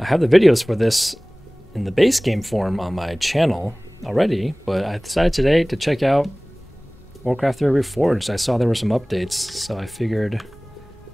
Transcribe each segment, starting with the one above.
I have the videos for this in the base game form on my channel already, but I decided today to check out Warcraft 3 Reforged. I saw there were some updates, so I figured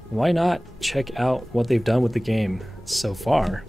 why not check out what they've done with the game so far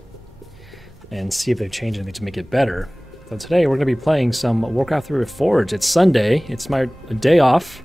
and see if they've changed anything to make it better. So today we're going to be playing some Warcraft 3 Reforged. It's Sunday, it's my day off,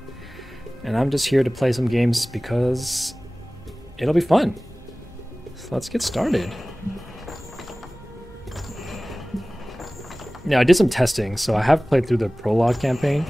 and I'm just here to play some games because it'll be fun. So let's get started. Now I did some testing, so I have played through the prologue campaign.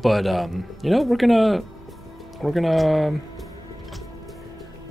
But um, you know, we're gonna we're gonna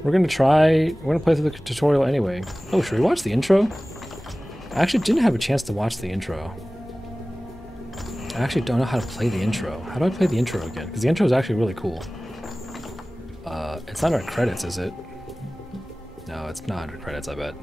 we're gonna try we're gonna play through the tutorial anyway. Oh, should we watch the intro? I actually didn't have a chance to watch the intro. I actually don't know how to play the intro. How do I play the intro again? Because the intro is actually really cool. Uh, it's not under credits, is it? No, it's not under credits, I bet.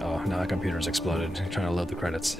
Oh, now my computer's exploded. I'm trying to load the credits.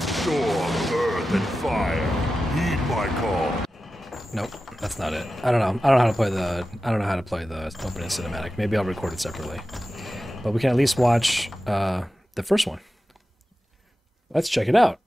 Storm, earth, and fire, heed my call. Nope, that's not it. I don't know. I don't know how to play the. I don't know how to play the opening cinematic. Maybe I'll record it separately. But we can at least watch uh, the first one. Let's check it out.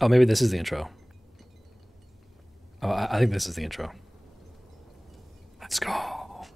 oh, maybe this is the intro. Oh, I, I think this is the intro. Let's go.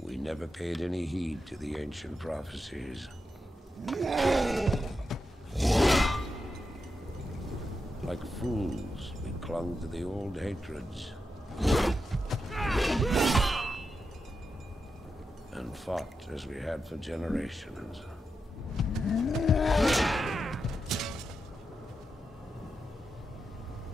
We never paid any heed to the ancient prophecies. Like fools, we clung to the old hatreds. And fought as we had for generations.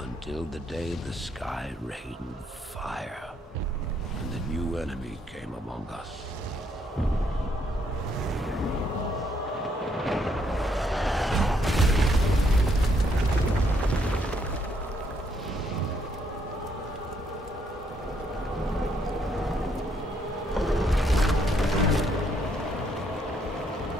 Until the day the sky rained fire, and the new enemy came among us.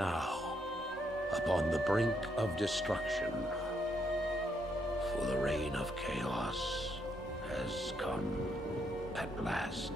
Now upon the brink of destruction. For the reign of chaos has come at last.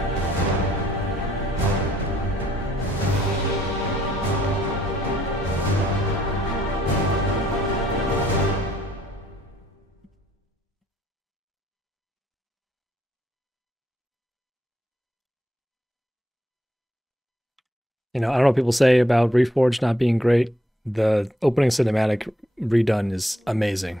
You know, I don't know what people say about Reforged not being great. The opening cinematic redone is amazing.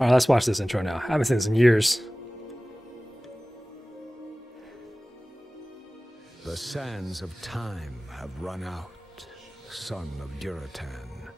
All right, let's watch this intro now. I haven't seen this in years. The sands of time have run out, son of Durotan.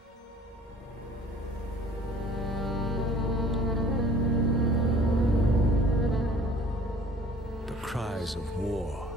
The cries of war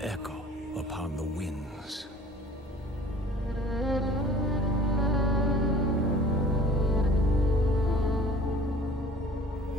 echo upon the winds.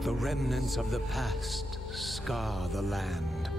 The remnants of the past scar the land.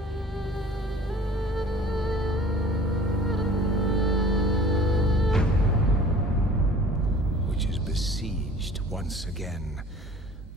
Which is besieged once again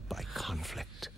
by conflict.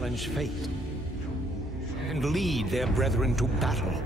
Challenge fate and lead their brethren to battle.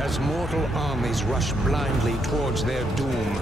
As mortal armies rush blindly towards their doom,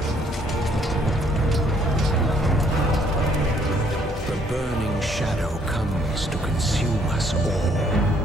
the burning shadow comes to consume us all.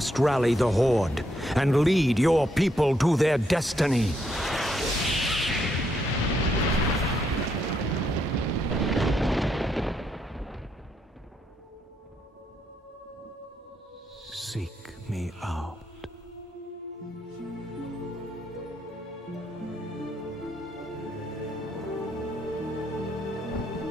Must rally the Horde and lead your people to their destiny.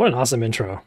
What an awesome intro.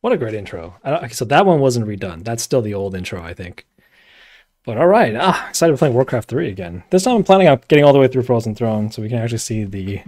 What a great intro. So that one wasn't redone. That's still the old intro, I think. But all right, ah, excited to play Warcraft 3 again. This time I'm planning on getting all the way through Frozen Throne so we can actually see the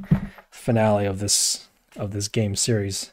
finale of this of this game series.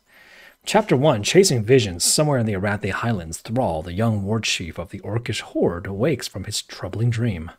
Chapter 1, Chasing Visions. Somewhere in the Arathi Highlands, Thrall, the young war chief of the Orcish Horde, awakes from his troubling dream.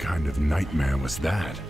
Kind of nightmare was that?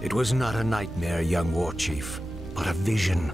It was not a nightmare, young war chief, but a vision.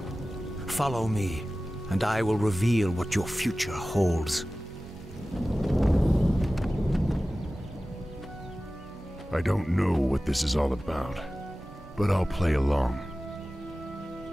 Follow me, and I will reveal what your future holds. I don't know what this is all about, but I'll play along.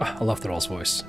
Ah, I love Thrall's voice.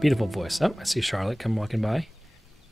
Beautiful voice. Oh, I see Charlotte come walking by.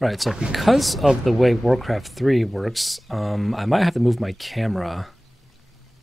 Right, so because of the way Warcraft 3 works, um, I might have to move my camera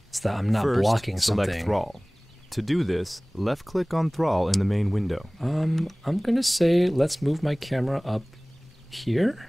so that I'm not First, blocking select something. Thrall. To do this, left-click on Thrall in the main window. Um, I'm gonna say let's move my camera up here.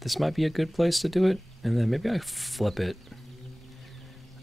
This might be a good place to do it, and then maybe I flip it.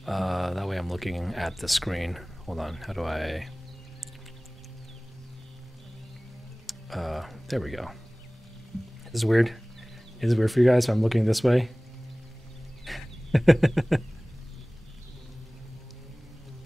Uh, that way I'm looking at the screen. Hold on, how do I? Uh, there we go. This is weird. Is weird for you guys if I'm looking this way?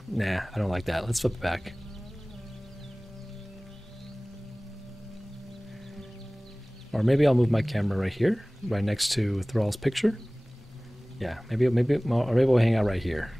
nah, I don't like that. Let's flip it back. Or maybe I'll move my camera right here, right next to Thrall's picture. Yeah, maybe maybe or maybe we'll hang out right here,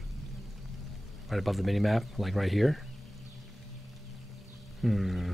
right above the mini map, like right here. Hmm.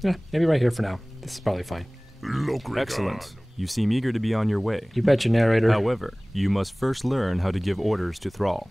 Yeah, maybe right here for now. This is probably fine. Lokrigan. Excellent. You seem eager to be on your way. You betcha, narrator. However, you must first learn how to give orders to Thrall.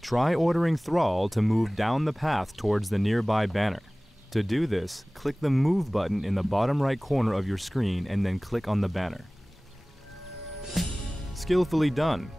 Try ordering Thrall to move down the path towards the nearby banner. To do this, click the Move button in the bottom right corner of your screen and then click on the banner. Skillfully done.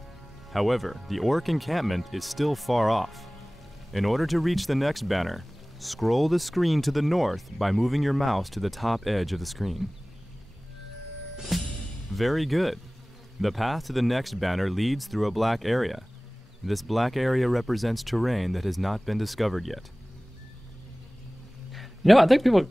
However, the Orc encampment is still far off. In order to reach the next banner, scroll the screen to the north by moving your mouse to the top edge of the screen. Very good. The path to the next banner leads through a black area. This black area represents terrain that has not been discovered yet. You know, I think people.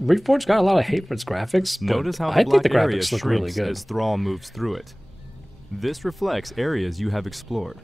Reforged got a lot of hate for its graphics. But Notice how the I black think the graphics look really good. as Thrall moves through it. This reflects areas you have explored.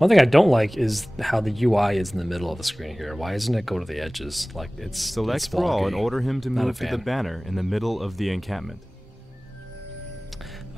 One thing I don't like is how the UI is in the middle of the screen here. Why isn't it go to the edges? Like it's Select it's Thrall and order him to move to the banner in the middle of the encampment.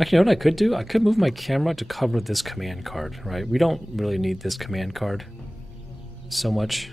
Actually, you know what I could do? I could move my camera to cover this command card, right? We don't really need this command card so much.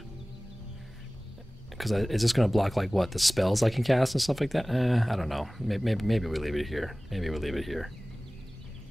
Because is this going to block, like, what, the spells I can cast and stuff like that? Eh, I don't know. Maybe, maybe, maybe we leave it here. Maybe we leave it here.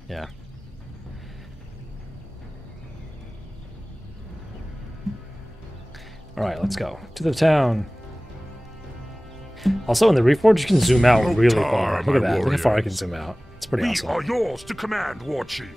Yeah. Alright, let's go. To the town. Also, in the Reforge, you can zoom out No really far. Look at my that. Look how far I can zoom out. It's pretty We awesome. are yours to command, War Chief.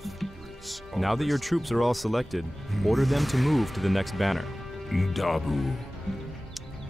Now that your troops are all selected, order them to move to the next banner. Dabu.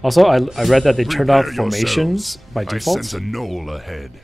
Also, I, I read that they turned off formations yourselves. by I default. sense a gnoll ahead.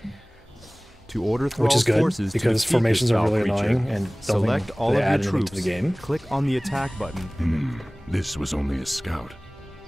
To order which is good forces because formations are really creature, annoying and select all of your troops, to the game. click on the attack button, Hmm. This was only a scout.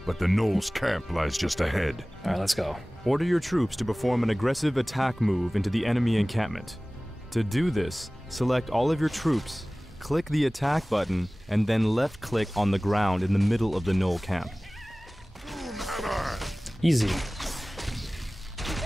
But the gnolls camp lies just ahead. All right, let's go. Order your troops to perform an aggressive attack move into the enemy encampment. To do this, select all of your troops, click the attack button, and then left click on the ground in the middle of the Gnoll camp. Easy.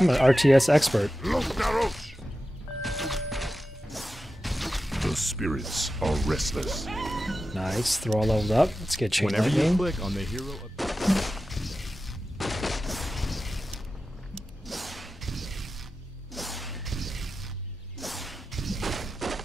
I'm an RTS expert. Spirits are restless. Nice. Thrall leveled up. Let's get chain Whenever you lightning. click on the hero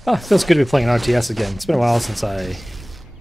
Oh, it feels good to be playing an RTS again. It's been a while since I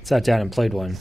sat down and played one.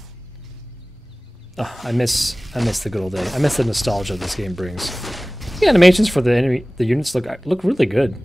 Oh, I miss I miss the good old day. I miss the nostalgia this game brings. The animations for the enemy the units look look really good.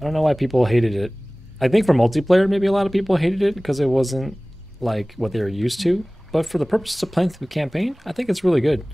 I don't know why people hated it. I think for multiplayer maybe a lot of people hated it because it wasn't like what they were used to. But for the purposes of playing through the campaign, I think it's really good.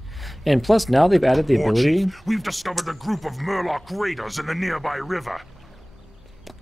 And plus now they've added the ability Warchief, we've discovered a group of Murloc raiders in the nearby river.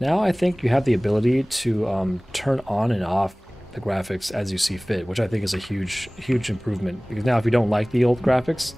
Now I think you have the ability to um, turn on and off the graphics as you see fit, which I think is a huge, huge improvement. Because now if you don't like the old graphics,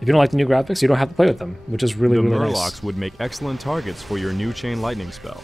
if you don't like the new graphics, you don't have to play with them, which is really, the really Murlocs nice. would make excellent targets for your new Chain Lightning spell.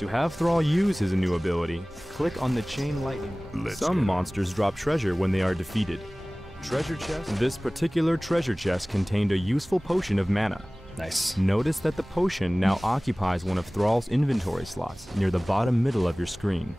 To have Thrall use his new ability, click on the Chain Lightning. Let's Some go. monsters drop treasure when they are defeated. Treasure chest? This particular treasure chest contained a useful potion of mana. Nice. Notice that the potion now occupies one of Thrall's inventory slots near the bottom middle of your screen.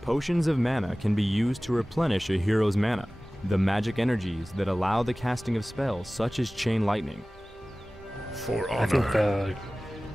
Potions of mana can be used to replenish a hero's mana, the magic energies that allow the casting of spells such as Chain Lightning. For I think honor. the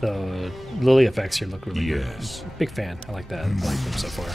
the lily effects here look really Yes. good. Big fan. I like that. I like them so far.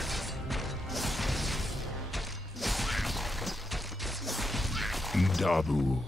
Dabu.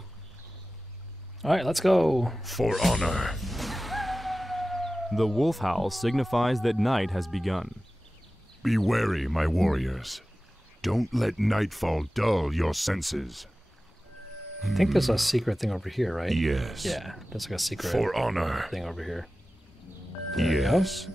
All right, let's go. For honor. The wolf howl signifies that night has begun. Be wary, my warriors. Don't let nightfall dull your senses. I think there's a secret thing over here, right? Yes. Yeah, there's like a secret For honor. thing over here. Yes.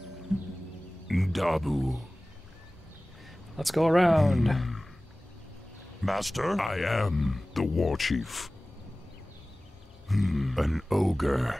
Dabu. Let's go around. Master? I am the war chief. Hmm, an ogre.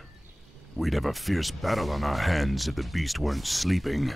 We'd have a fierce battle on our hands if the beast weren't sleeping.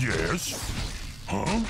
Yes? Huh?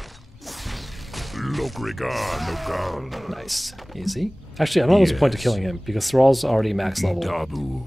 Lokrigar Nogal. Nice. Easy. Actually, I don't know if there's a point to Yes. killing him because Thrall's already max level. Dabu.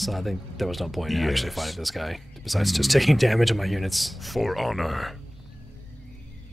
So I think there was no point in actually fighting this guy. Besides just taking damage on my units. For honor.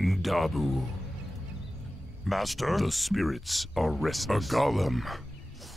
Dabu. Master? The spirits are restless. A golem.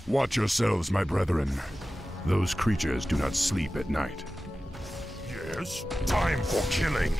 Watch yourselves, my brethren. Those creatures do not sleep at night. Yes? Time for killing.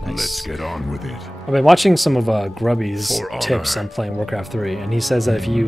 Nice. Let's get on with it. I've been watching some of uh, Grubby's For tips on playing Warcraft 3, and he says that if you,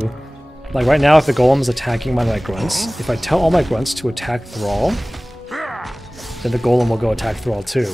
like right now, if the golem is attacking one of my grunts, if I tell all my grunts to attack Thrall, then the golem will go attack Thrall too,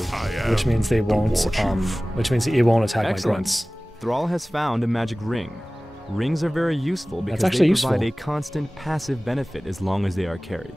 which means they won't, war chief. um, which means it won't attack Excellent. my grunts. Thrall has found a magic ring. Rings are very useful because they actually provide useful. a constant passive benefit as long as they are carried.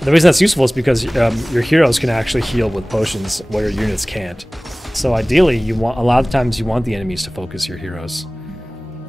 The reason that's useful is because um, your heroes can actually heal with potions while your units can't. So ideally, you want a lot of times you want the enemies to focus your heroes,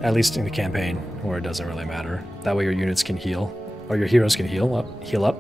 at least in the campaign where it doesn't really matter. That way your units can heal, or your heroes can heal up, heal up.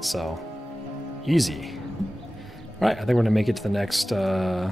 So easy. All right, I think we're gonna make it to the next, uh,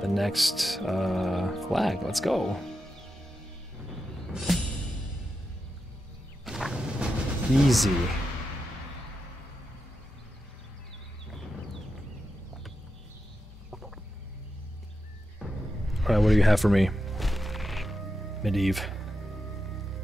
the next uh, flag. Let's go. Easy. Alright, what do you have for me? Medivh.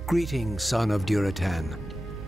Greetings, son of Durotan.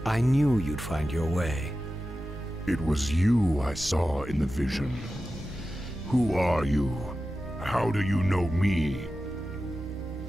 I knew you'd find your way. It was you I saw in the vision. Who are you? How do you know me?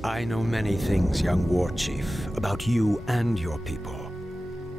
I know many things, young war chief, about you and your people.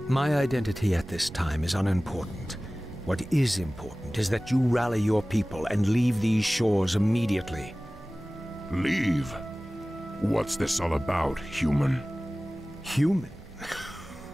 My identity at this time is unimportant. What is important is that you rally your people and leave these shores immediately. Leave? What's this all about, human? Human?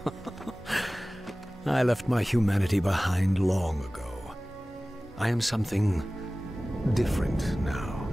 I left my humanity behind long ago. I am something different now.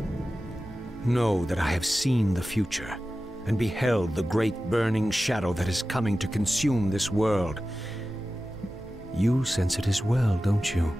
Know that I have seen the future and beheld the great burning shadow that is coming to consume this world. You sense it as well, don't you?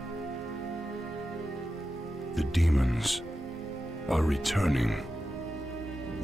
The demons are returning.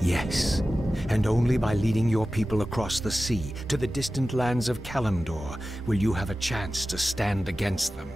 Yes, and only by leading your people across the sea to the distant lands of Kalimdor will you have a chance to stand against them.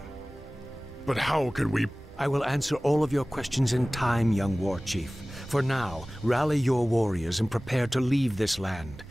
But how can we... I will answer all of your questions in time, young war chief. For now, rally your warriors and prepare to leave this land.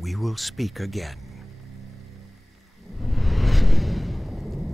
We will speak again.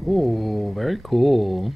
Ooh, very cool.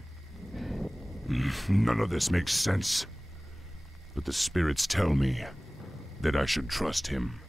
None of this makes sense. But the spirits tell me that I should trust him.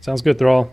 Sounds good, Thrall.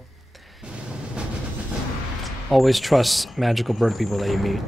Always trust magical bird people that you meet.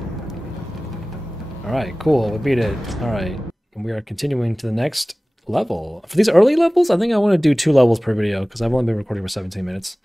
Alright, cool. We beat it. Alright. And we are continuing to the next level. For these early levels, I think I want to do two levels per video because I've only been recording for 17 minutes.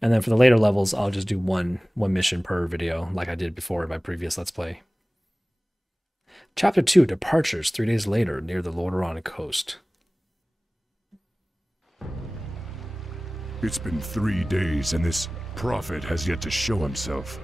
And then for the later levels, I'll just do one one mission per video like I did before in my previous Let's Play. Chapter 2, Departures, three days later, near the Lordaeron coast. It's been three days and this prophet has yet to show himself.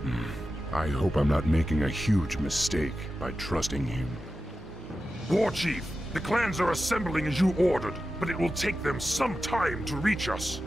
Hmm. I hope I'm not making a huge mistake by trusting him. War Chief, the clans are assembling as you ordered, but it will take them some time to reach us.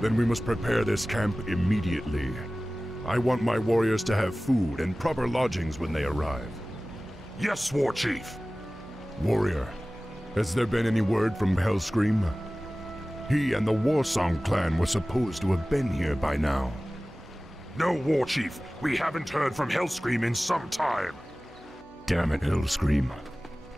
Then we must prepare this camp immediately. I want my warriors to have food and proper lodgings when they arrive. Yes, War Chief. Warrior, has there been any word from Hellscream? He and the Warsong clan were supposed to have been here by now. No, War Chief. We haven't heard from Hellscream in some time. Damn it, Hellscream.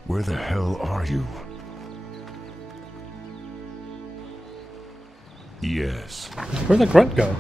Where the hell are you? Yes. Where'd the grunt go?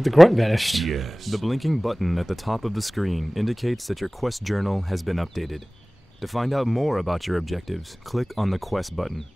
The grunt vanished. Yes. The blinking button at the top of the screen indicates that your quest journal has been updated. To find out more about your objectives, click on the quest button.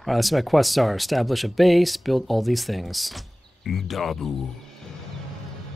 Alright, let's see my quests are. Establish a base, build all these things. Dabu.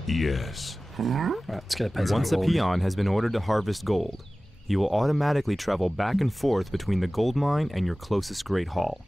Yes. Alright, let's get a peasant Once a peon has been ordered to harvest gold, he will automatically travel back and forth between the gold mine and your closest great hall.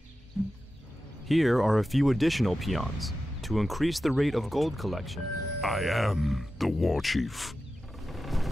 Here are a few additional peons to increase the rate of gold collection. I am the War Chief.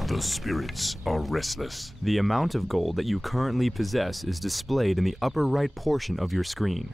The spirits are restless. The amount of gold that you currently possess is displayed in the upper right portion of your screen.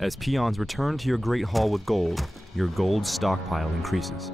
As peons return to your great hall with gold, your gold stockpile increases.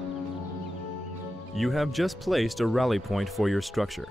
You have just placed a rally point for your structure.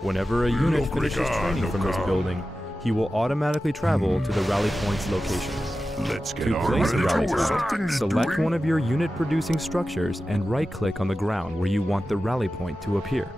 Whenever a unit finishes training from this building, he will automatically travel to the rally point's location. Let's get To place a rally it. something point, you select doing? one of your unit producing structures and right click on the ground where you want the rally point to appear.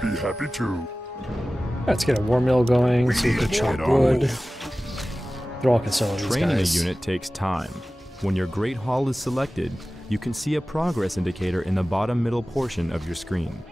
Be happy to. Let's get a war mill going so we can chop wood. They're all consoled these Training a unit takes time. When your Great Hall is selected, you can see a progress indicator in the bottom middle portion of your screen.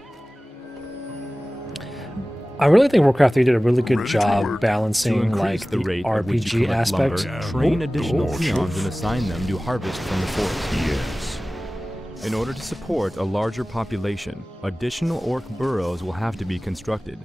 I really think Warcraft 3 did a really good job balancing like the the, rate at which you RPG aspect. lumber, train Oh, additional oh, peons and assign them to harvest from the forest. Yes. In order to support a larger population, additional orc burrows will have to be constructed.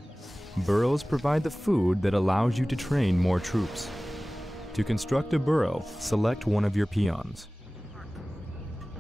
Burrows provide the food that allows you to train more troops. To construct a burrow, select one of your peons.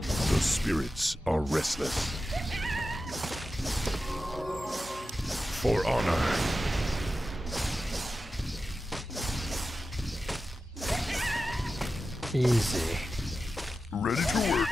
The spirits are restless. For honor. Easy. Ready to work.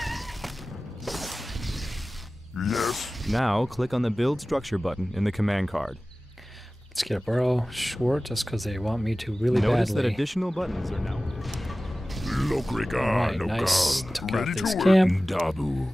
Yes. Now, click on the Build Structure button in the command card. Let's get a burrow short just because they want me to really Notice that additional buttons are now. Lokrigar Alright, Nogal. nice. Took Ready to this work. camp. Dabu.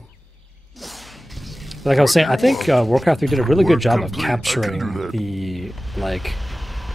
Like I was saying, I think uh, Warcraft 3 did a really good job of complete. I can do capturing the like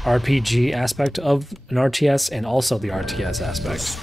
RPG aspect of an RTS and also the RTS aspect.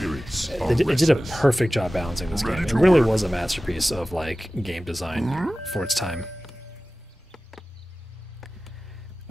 They it did a perfect job balancing this game. It really was a masterpiece of like game design for its time.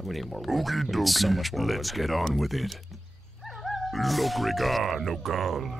We need more wood. We need so much more Let's wood. get on with it. Lokrigar Nogal.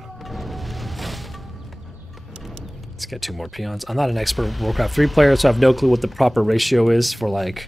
Let's get two more peons. I'm not an expert Warcraft 3 player, so I have no clue what the proper ratio is for like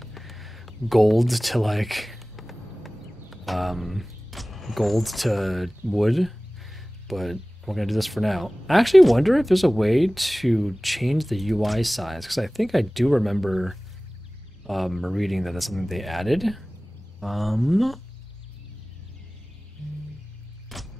gold to like um gold to wood. But we're gonna do this for now. I actually wonder if there's a way to change the UI size because I think I do remember um, reading that that's something they added. Um,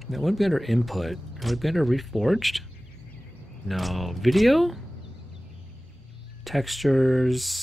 that would be under input. Would it be under reforged? No. Video? Textures.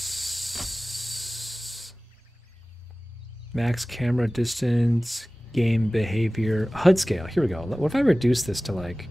Max camera distance. Game behavior. HUD scale. Here we go. What if I reduce this to like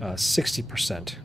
uh, 60%?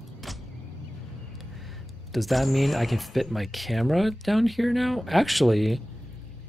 Does that mean I can fit my camera down here now? Actually,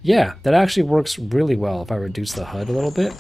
yeah, that actually works really well if I reduce the HUD a little bit.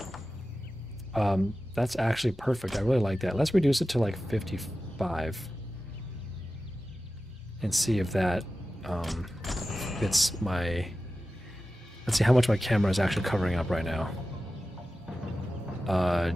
Um, that's actually perfect. I really like that. Let's reduce it to like 55 and see if that um, fits my... Let's see how much my camera is actually covering up right now. Uh,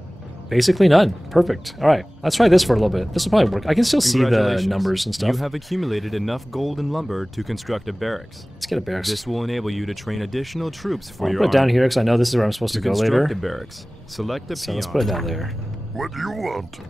basically none. Perfect. All right, let's try this for a little bit. This will probably work. I can still see the numbers and stuff. You have accumulated enough gold and lumber to construct a barracks. Let's get a barracks. This will enable you to train additional troops for I'll your put it down here because I know this is where I'm supposed to, To go construct later. a barracks, select the So peon. let's put it down there. What do you want?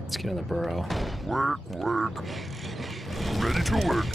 Let's get in the burrow. Work, work. Ready to work.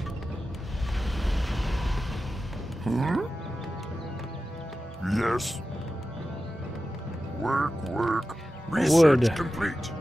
Hmm? Yes. Work, work. Research Wood. complete. All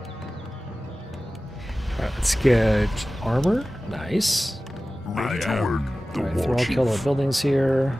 right, let's get armor. Nice. Ready I to work. the All right, war throw all kill the buildings here.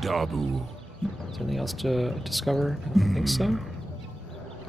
Dabu. Is there anything else to discover? I don't think so.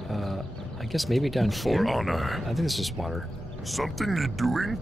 Uh, I guess maybe down For here. honor. I think it's just water. Something you doing?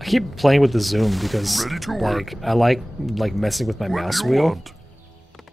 I keep playing with the zoom because to work. like I like like messing with my What mouse wheel, want?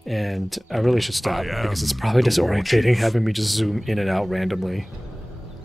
and I really should stop I because it's probably disorientating having me just zoom in and out randomly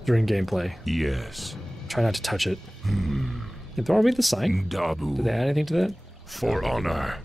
during gameplay. Yes. Try not to touch it. Hmm. Can Thor read the sign? Did they add anything to that? For honor.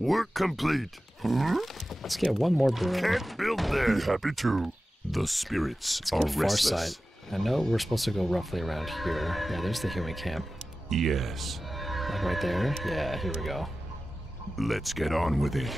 Work complete. Hmm? Let's get one more burrow. Can't build there. Be happy to. The spirits Go are far restless. side. I know we're supposed to go roughly around here. Yeah, there's the human camp. Yes. Like right there. Yeah, here we go. Let's get on with it.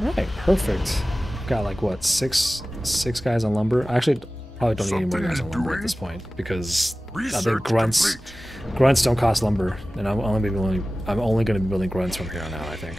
All right, perfect. Got like what six six guys on lumber. I actually probably don't need any more guys on lumber at this point because I Research think grunts complete. grunts don't cost lumber, and I'm only building I'm only going to be building grunts from here on out. I think.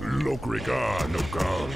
Lokrigar Nogal.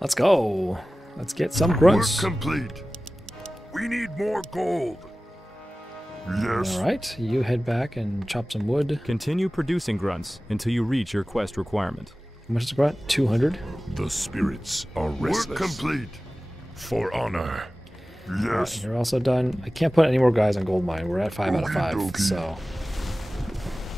Let's go. Let's get some grunts. Work grunts. complete. We need more gold. Yes. All right, you head back and chop some wood. Continue producing grunts until you reach your quest requirement. How much is a grunt? Two hundred. The spirits are Work restless. complete. For honor. Yes. You're also done. I can't put any more guys on gold mine. We're at five out of five. Okey-dokey. So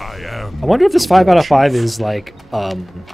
I am. I wonder if this five out of five is like um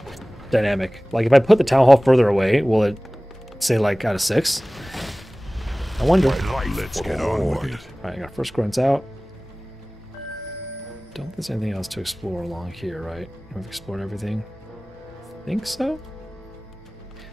dynamic. Like if I put the town hall further away, will it say like out of six? I wonder. Let's get on with it. Alright, got first grunts out. Don't think there's anything else to explore along here, right? We've explored everything. Think so?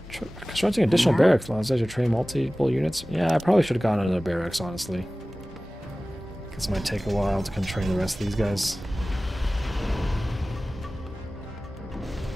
Tr- constructing additional barracks allows you to train multiple units. Yeah, I probably should have gone into barracks, honestly. It might take a while to train the rest of these guys.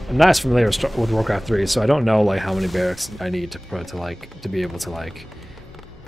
I'm not as familiar with Warcraft 3, so I don't know like how many barracks I need to put to like to be able to like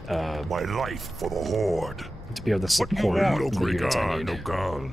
uh, My life for the Horde. to be able to What do you support want? the units I need.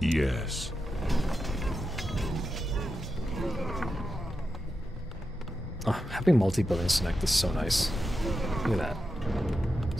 Yes. Oh, having multi-building select is so nice. Look at that.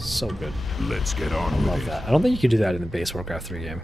So good. Let's get on I with love it. that. I don't think you could do that in the base Warcraft 3 game.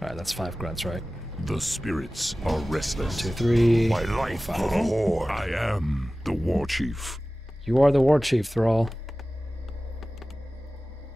Alright, that's five grunts, right? The spirits are restless. Two, three. My life for the Horde. I am the war chief. You are the war chief, Thrall.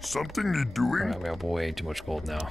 Something need doing? Alright, we have way too much gold now.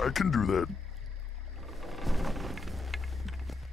I can do that.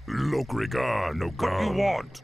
Lokrigar What do you want?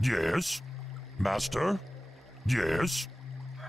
Yes? Master? Yes?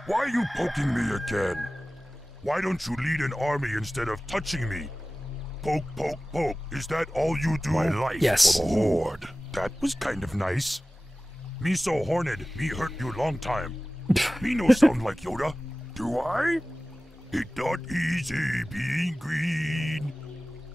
Why are you poking me again? Why don't you lead an army instead of touching me? Poke, poke, poke. Is that all you do? My life Yes. for the Horde. That was kind of nice. Me so horned, me hurt you long time. me no sound like Yoda. Do I? It not easy being green.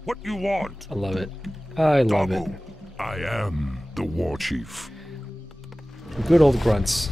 What you want? I love it. I love it. I am the war chief. Good old grunts.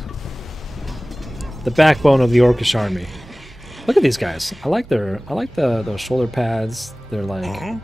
The backbone of the Orcish army. Look at these guys. I like their I like the those shoulder pads. They're like Huh?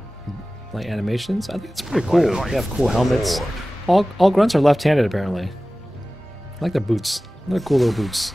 like animations. I think it's pretty cool. They have cool helmets. All all grunts are left-handed apparently. I like their boots. They're cool little boots.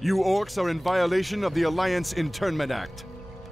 You orcs are in violation of the Alliance Internment Act.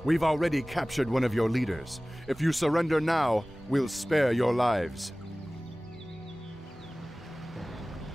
We've already captured one of your leaders. If you surrender now, we'll spare your lives.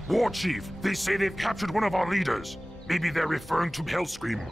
War Chief, they say they've captured one of our leaders. Maybe they're referring to Hellscream.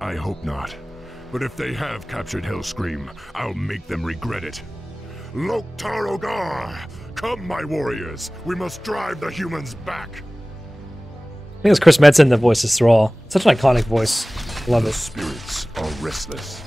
I hope not. But if they have captured Hellscream, I'll make them regret it. Loktar Ogar! Come, my warriors! We must drive the humans back! I think it's Chris Metzen that voices Thrall. Such an iconic voice. Love The it. spirits are restless.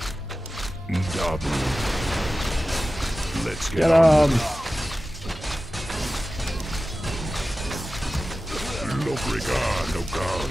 Ndabu. Let's get, Get on. Loprigar Nogal.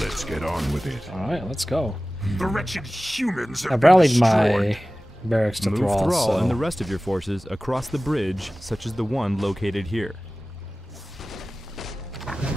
Let's get on with it. Alright, let's go. The wretched humans have I've rallied destroyed. my barracks to Move Thrall, Thrall so and the rest of your forces across the bridge, such as the one located here.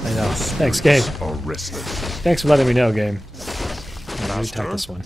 I know. Thanks, game. Are restless. Thanks for letting me know, game. I'm gonna Master? retap this one.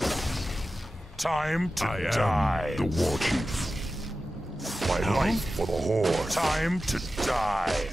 Time to I die. the war chief. My life for the Horde. Time to die.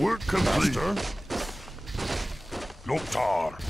Work complete. Master? Loktar.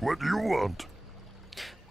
What do you want?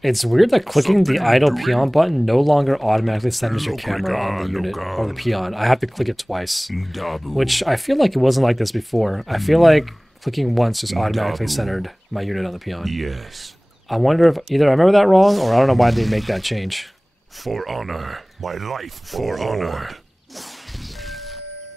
It's weird that clicking the idle doing? peon button no longer automatically centers oh your camera on the regard, no unit or the peon. I have to click it twice, Ndabu. which I feel like it wasn't like this before. I feel mm. like clicking once just automatically Ndabu. centered my unit on the peon. Yes. I wonder if either I remember that wrong or I don't know why they make that change. For honor. My life For for honor.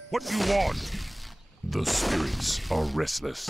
What do you want? The spirits are restless.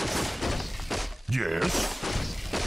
Yes.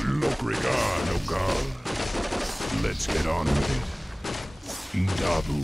Lokrigar Nogal. Let's get on with it. Ndabu.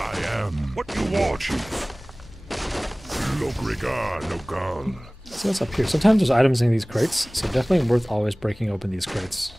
I am What you war want? chief. Lokrigar Nogal. So what's up here? Sometimes there's items in these crates, so definitely worth always breaking open these crates.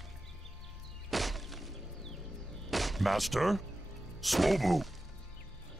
Master? Slobu.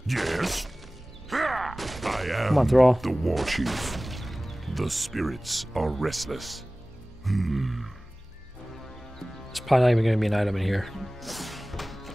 Yes. I am Come on, Thrall. the war chief. The spirits are restless. Hmm. There's probably not even going to be an item in here.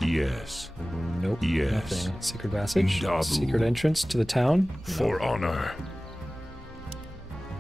Yes. Nope. Yes. Nothing. Secret passage. Secret entrance to the town. For honor.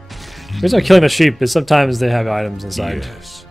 The reason I'm killing the sheep is sometimes they have items inside. Yes.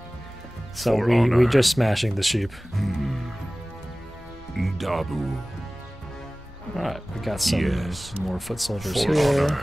so for we, just smashing the sheep. Hmm. Ndabu. Alright, we got some Yes. more foot soldiers For here. honor.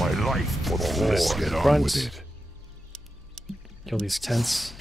My life for the Let's get on Front. with it. Kill these tents.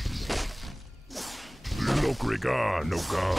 Lokrigar Nogal.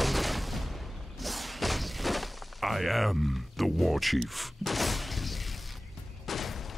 I am the war chief.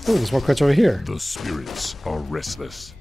Oh, there's more crates over here. The spirits are restless.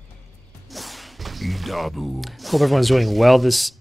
Ndabu. Hope everyone's doing well this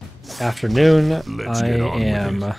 afternoon. Let's I get on with am. it.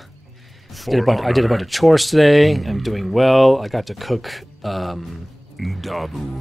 Did a bunch, I did a bunch of chores today. I'm doing well. I got to cook. Um, Ndabu.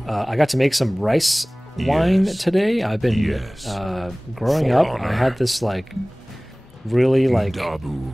Uh, I got to make some rice wine Yes. today. I've been Yes. uh, growing For up. I had this like really like Ndabu.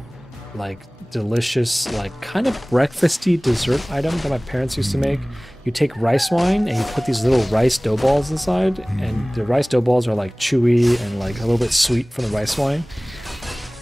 like delicious like kind of breakfasty dessert item that my parents used to make. You take rice wine and you put these little rice dough balls inside, and the rice dough balls are like chewy and like a little bit sweet from the rice wine.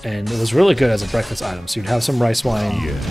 And it was really good as a breakfast item. So you'd have some rice wine. Yes.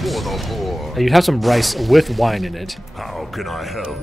Uh, For the Horde. and You'd have some rice with wine in it. How can I help?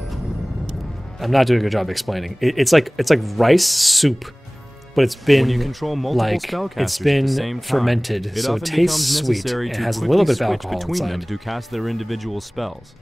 I'm not doing a good job explaining. It, it's like it's like rice soup, but it's been When you control multiple like spellcasters it's at been the same time, fermented, it so it often tastes becomes sweet. necessary It to has a quickly little bit of switch alcohol between them to cast their individual spells.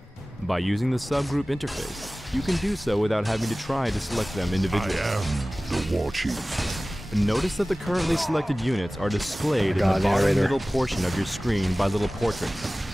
By using the subgroup interface, you can do so without having to try to select them individually. I individually. am the war chief. Notice that the currently selected units are displayed oh in God, the bottom narrator. middle portion of your screen by little portraits.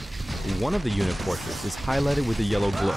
One of the unit portraits is highlighted with a yellow glow.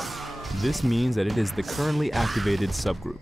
This means that it is the currently activated subgroup.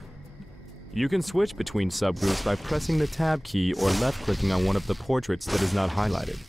You can switch between subgroups by pressing the tab key or left clicking on one of the portraits that is not highlighted.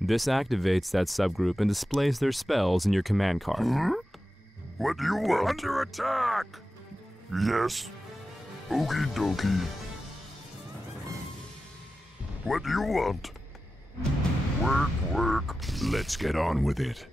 This activates that subgroup and displays their spells in your command card. Hmm? What do you want? Under attack! Yes. Okie dokie. What do you want? Work, work. Let's get on with it.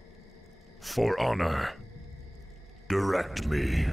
For honor, Direct me.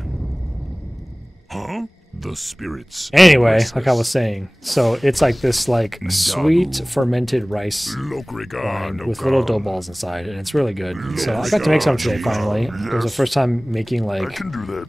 Huh? the spirits. Anyway, like I was saying, so it's like this like sweet fermented rice wine with little dough balls inside, and it's really good. So I got to make some today finally. It was the first time making like can do that.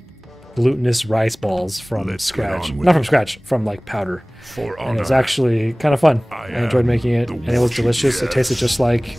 glutinous rice balls from Let's scratch. Not from scratch, from like powder. For And honor. it's actually kind of fun. I I enjoyed making it, and it was delicious. It tasted just like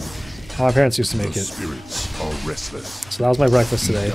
how my parents used to make it. spirits are restless. So that was my breakfast today,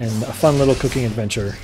and a fun little cooking adventure.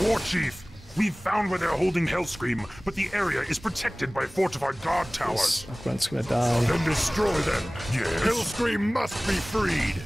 War Chief, we've found where they're holding Hellscream, but the area is protected by fortified guard towers. Grunt's gonna die. Then destroy them. Yes. Hellscream must be freed.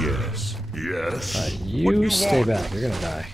Yes. Yes. Uh, do you stay want? back. You're gonna die.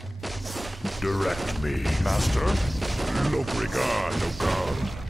Direct me, Master. Lokrigan Okan.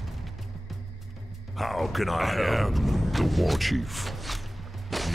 How can I I help? am the war chief.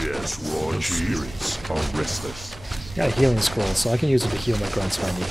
Yes, War The Chief. spirits are restless. Got a healing scroll, so I can use it to heal my grunts if I need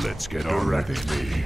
to. Let's get on Direct with it. me.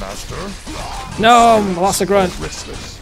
Master? No, I lost a grunt. Restless.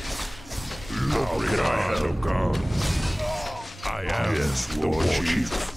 How can I am Yes, the War war Chief. chief.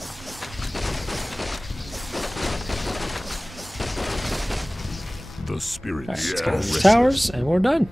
The spirits Alright, let's are get those towers, and we're done.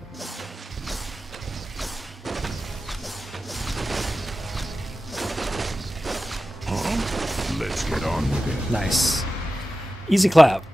Let's get on with it. Nice. Easy clap.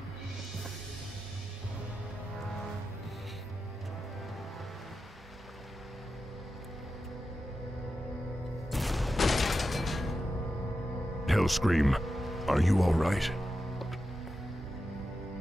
Hellscream, are you all right?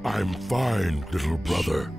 I'm fine, little brother.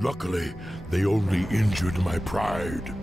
Luckily, they only injured my pride.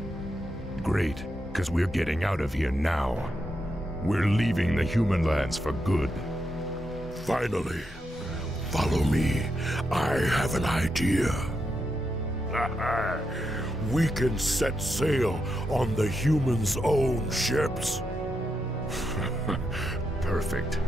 Great, because we're getting out of here now. We're leaving the human lands for good. Finally, follow me. I have an idea. we can set sail on the humans' own ships. Perfect.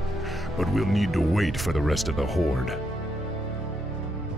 But we'll need to wait for the rest of the Horde.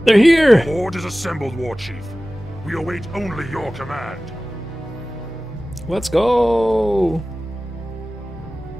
They're here! Horde is assembled, War Chief. We await only your command. Let's go!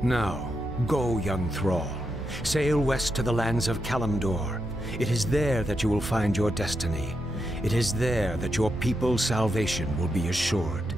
Now, go, young thrall. Sail west to the lands of Kalimdor. It is there that you will find your destiny. It is there that your people's salvation will be assured.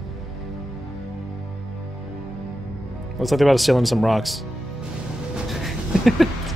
Looks like they're about to sail into some rocks.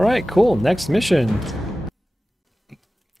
Alright, cool. Next mission.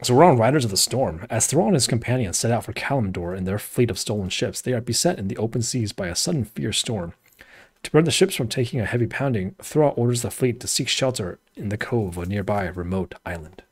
So we're on Riders of the Storm. As Thrall and his companions set out for Kalimdor in their fleet of stolen ships, they are beset in the open seas by a sudden fierce storm. To prevent the ships from taking a heavy pounding, Thrall orders the fleet to seek shelter in the cove of a nearby remote island.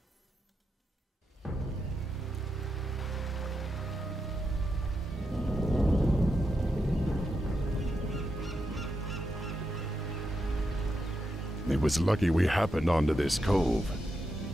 It was lucky we happened onto this cove.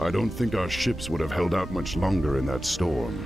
I don't think our ships would have held out much longer in that storm.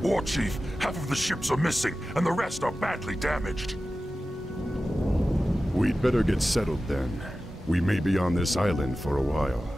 War Chief, half of the ships are missing, and the rest are badly damaged. We'd better get settled then. We may be on this island for a while.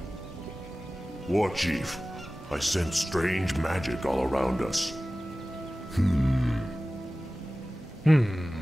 War Chief, I sense strange magic all around us. Hmm. Hmm.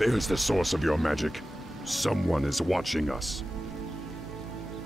There's the source of your magic. Someone is watching us.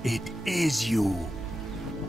It is you.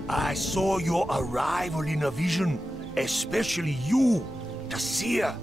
I saw your arrival in a vision, especially you, the seer.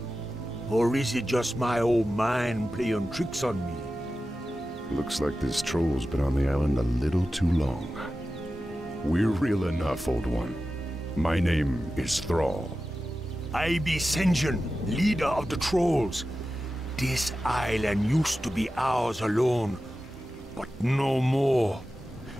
Or is it just my old mind playing tricks on me? Looks like this troll's been on the island a little too long. We're real enough, old one. My name is Thrall. I be Sen'jin, leader of the trolls. This island used to be ours alone, but no more.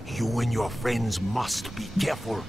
You and your friends must be careful.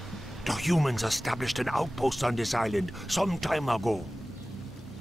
The humans established an outpost on this island some time ago.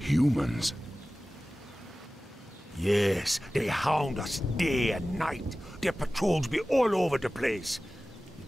Humans? Yes, they hound us day and night. Their patrols be all over the place.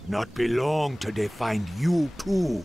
Not be long till they find you too.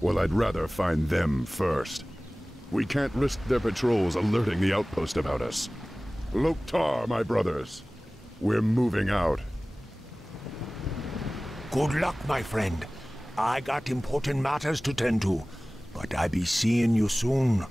Well, I'd rather find them first. We can't risk their patrols alerting the outpost about us. Loktar, my brothers. We're moving out. Good luck, my friend. I got important matters to tend to, but I be seeing you soon.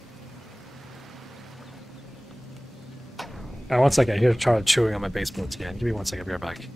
Uh, one second, I hear Charlie chewing on my baseboards again. Give me one second, I'll be right back.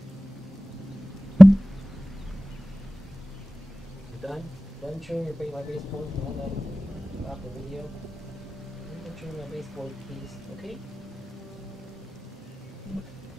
done? Done chewing your ba- my baseboard? Not done? Stop the video? You can chew my baseboard, please, okay?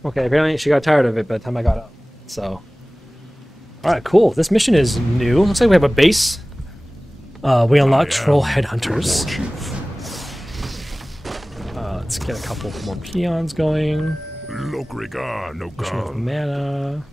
Okay, apparently she got tired of it by the time I got up. So. Alright, cool. This mission is new. Looks like we have a base. Uh, we unlocked Troll Headhunters. Uh, let's get a couple more peons going. Lokrigar, no Potion of god. mana.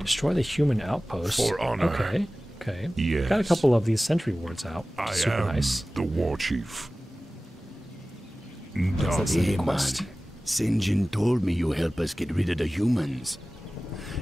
Destroy the human outpost. For honor. Okay, okay. Yes. Got a couple of these sentry wards out. I Super am nice. the war chief. Mm, this Dabu. Oh, quest? Sen'jin told me you help us get rid of the humans.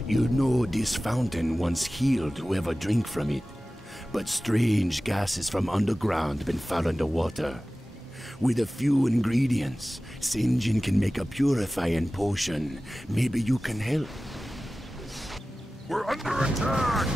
You know this fountain once healed whoever drink from it, but strange gases from underground have been found the water. With a few ingredients, Sen'jin can make a purifying potion. Maybe you can help. We're under attack!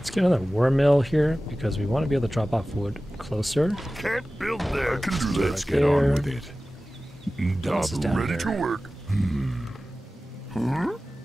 Let's get another war mill here because we want to be able to drop off wood closer. Can't build there. I can do Let's Right get on with it. else is down Dabu. Ready to here? work.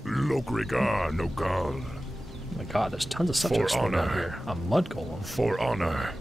Lokrigar, no god. Oh my god, there's tons of stuff to For explore down honor. here. A mud golem. For honor.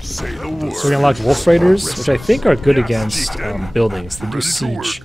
Say the word. So we unlocked wolf raiders, which I think are good against um, buildings. They do siege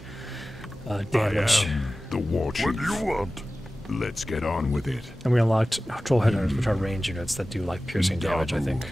uh, I damage. am the war What do you want? Let's get on with it. And we unlocked troll headhunters, which are range units that do like piercing damage, I think.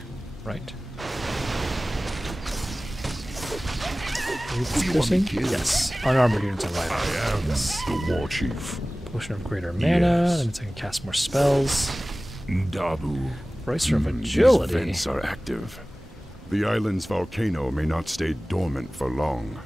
Right. Piercing? Yes. Unarmored units are right. I am the war chief. Potion of greater mana, Yes. means I can cast more spells. Dabu. Bracer of Mm, These agility. vents are active. The island's volcano may not stay dormant for long.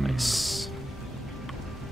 Nice.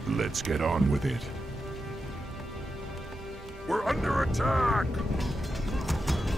Let's get on with it. We're under attack!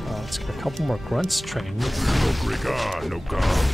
Uh, let's get a couple more grunts trained. Lokrigar, no god.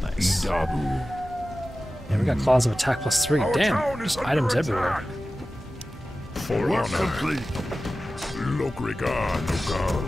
Nice. Dabu. Yeah, we got claws of attack plus three. Our Damn, town there's items attack. everywhere. For Work honor. complete. Lokrigar, no god.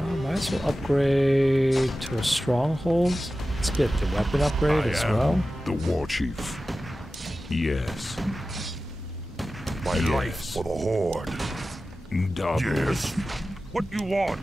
Uh, might as well upgrade to a stronghold. Let's get the weapon upgrade I as well. the war chief. Yes. My Yes. life for the Horde. Dabu. Yes. What do you want?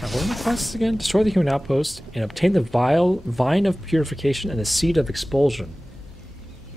Now, what are the quests again? Destroy the human outpost and obtain the vial, vine of purification and the seed of expulsion.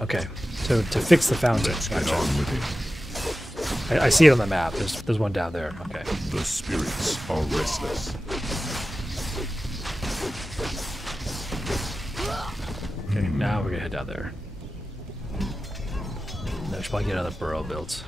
Okay, so to fix the fountain. Let's get on with it. I, I see it on the map. There's there's one down there. Okay. The spirits are restless. Now we're gonna head down there. No, we should probably get another burrow built.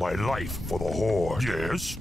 My life for the Horde. Yes?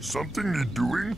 Something you're doing?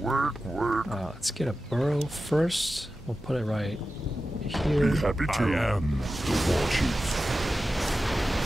Work, work. Uh, let's get a burrow first. We'll put it right here. Be happy to. I am the war chief.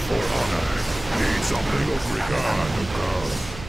For honor. Need something Lokrigar, no god.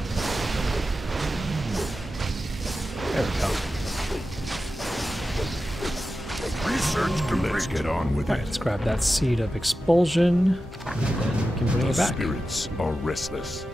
There we go. Research complete. Let's get on with Alright, it. let's grab that seed of expulsion, and then we can bring The it back. spirits are restless.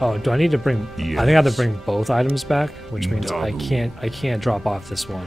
Oh, do I need to bring? I think I have to bring both items back, which means I can't. I can't drop off this one.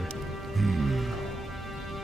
Hmm.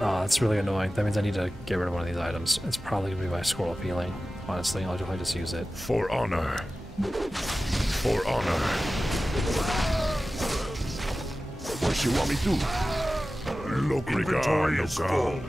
Oh, that's really annoying. That means I need to get rid of one of these items. It's probably gonna be my scroll of healing. Honestly, I'll just use it. For honor. For honor. What you want me to? Inventory Lokrigar is full. Nogal.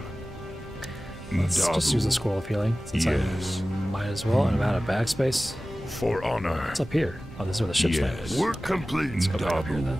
Let's just use the scroll of healing since Yes. I might as well. And I'm out of backspace. For honor. What's up here? Oh, this is where the ship's landed. Yes. Work complete. Go back up here then.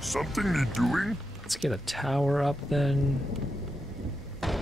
Something need doing? Let's get a tower up then.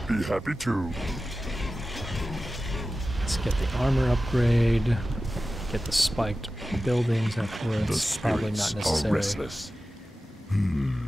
Be happy to. Let's get the armor upgrade. Get the spiked buildings The afterwards. Probably spirits not are necessary. restless. Hmm.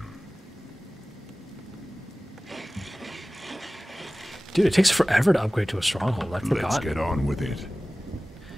Dude, it takes forever to upgrade to a stronghold. I forgot. Let's get on with it.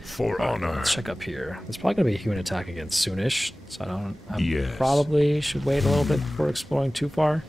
For honor. Let's check up here. There's probably gonna be a human attack again soonish, so I don't. I Yes. probably should wait a little bit before exploring too far.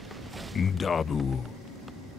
Dabu.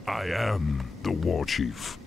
I am the war chief.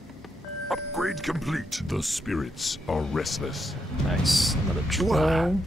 Upgrade complete. The spirits are restless. Nice. Another troll.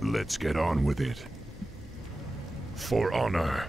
Let's get on with it. For honor.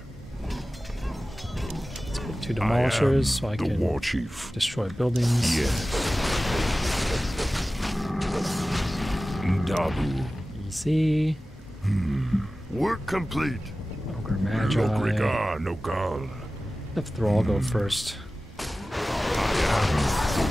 Let's get two demolishers so I the can war chief. destroy buildings. Yes. Dabu. Easy. Hmm. Work complete. Ogre Magi. Lokrigar ah, Nogal. Have Thrall go hmm. first.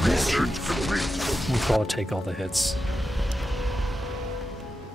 Research complete. We'll Thrall take all the hits.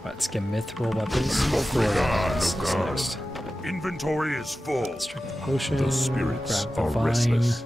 Let's get mithril weapons. Thrall weapons is next. Inventory is full. Let's the potion. The spirits grab the are vine. restless.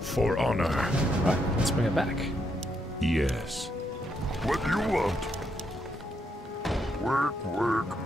For honor. Alright, let's bring it back. Yes. What do you want? Work, work.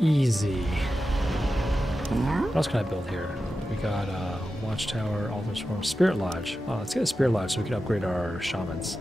Easy. What else can I build here? We got uh, Watchtower, Altar Swarm, Spirit Lodge. Oh, let's get a Spirit Lodge so we can upgrade our shamans.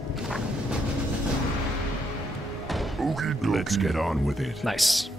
Okie dokie. Let's get on with it. Nice.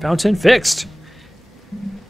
Fountain fixed.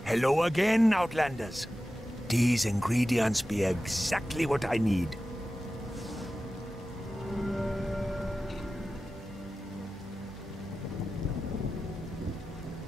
Hello again, Outlanders. These ingredients be exactly what I need.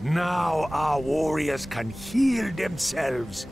Now our warriors can heal themselves.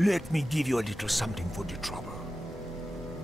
Let me give you a little something for the trouble.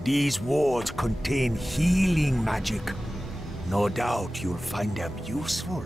These wards contain healing magic. No doubt you'll find them useful.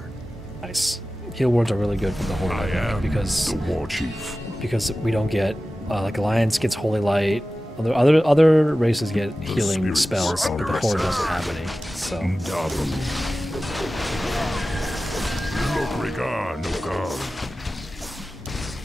Nice. Heal wards are really good for the horde I am because the war chief. because we don't get uh, like Alliance gets Holy Light. Other other other races get healing spells. but The horde doesn't have any. So.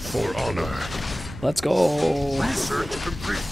For honor. let's go. Research complete.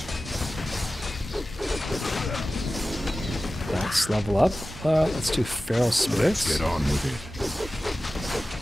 Let's level up. Uh, let's do Feral Let's get on with it.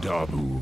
Dabu.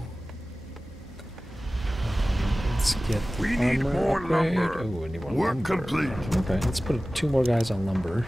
Let's get the We need armor more upgrade. lumber. Oh, I need more Work lumber. complete. Okay, let's put two more guys on lumber.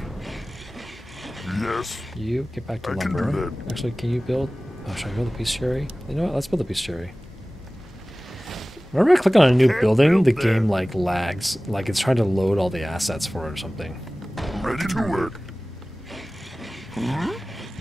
Yes. You get back to I can do lumber. that. Actually, can you build? Oh, should I build a bestiary? You know what? Let's build a bestiary. Whenever I click on a new Can't building, the build game like lags, like it's trying to load all the assets for it or something. Ready to work.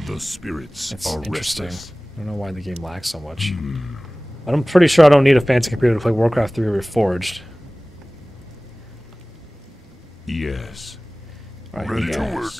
The spirits It's are interesting. restless. I don't know why the game lags so much. Hmm. I'm pretty sure I don't need a fancy computer to play Warcraft 3 Reforged. Yes. All right, Ready here to we go. work.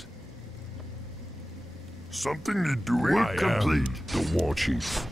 Something need doing. I complete. am the war chief.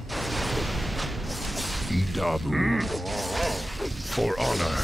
Dabu. For honor.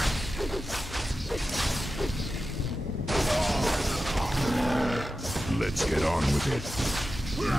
Let's get on with it.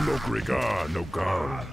Lokrigar Nogal.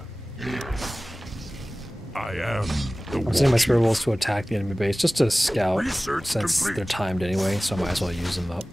I am the I'm sending my spirit wolves to attack the enemy base just to scout, Research since complete. they're timed anyway, so I might as well use them up.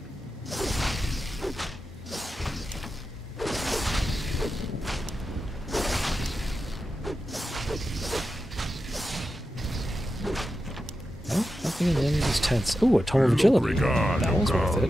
Oh, nothing in any of these tents. Ooh, a tome of agility. That was worth it.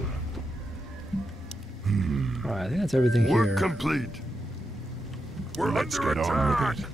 Alright, I think that's everything Work here. complete. We're Let's under get attack. on with it.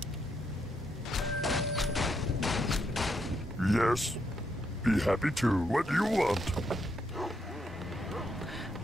Yes. Be happy to. What do you want?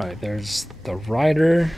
Alright, there's the rider.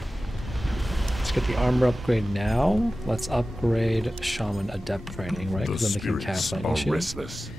Let's get the armor upgrade now. Let's upgrade Shaman Adept training, right? The Because then they can spirits cast Lightning Shield. restless.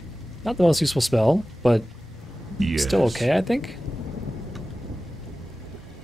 Not the most useful spell, but Yes. still okay, I think.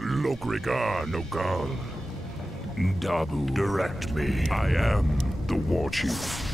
Lokrigar Nogal. Dabu, direct me. I am the war chief.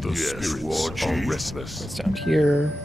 The Yes, spirits war are restless. It's down here.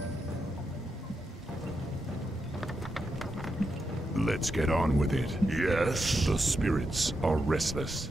Let's get on with it. Yes. The spirits are restless.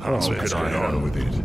How Let's can get I on with it.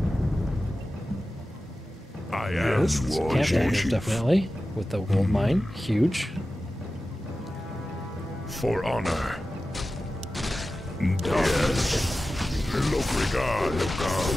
I am Yes, the war Camp here, chief. definitely. With the gold mine. Huge. For honor. Yes. Lokrigar Nogal.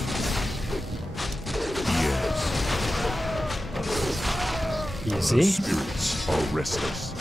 Yes. The spirits are restless.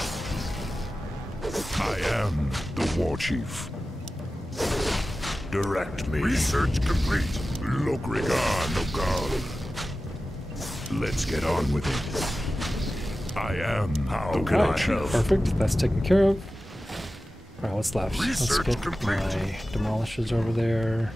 I am the war chief. Direct me. Research complete. Lokrigar Nogal. Let's get on with it. I am How can war I help? perfect. That's taken care of. Alright, what's left? Let's get complete. my demolishers over there.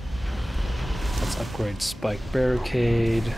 Let's upgrade Spike Barricade.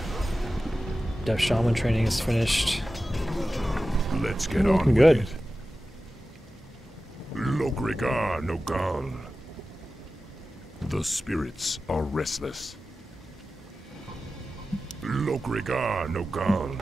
Dev Shaman training is finished. Let's get You're on good. it. Lokrigar Nogal. The spirits are restless. Lokrigar Nogal.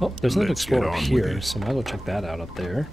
Oh, there's another explorer here, so might as well check that out up there.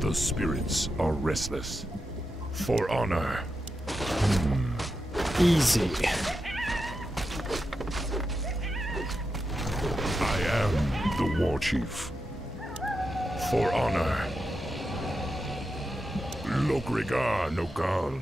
The spirits are restless. For honor. Hmm. Easy. I am the war chief. For honor. Lokrigar Nogal.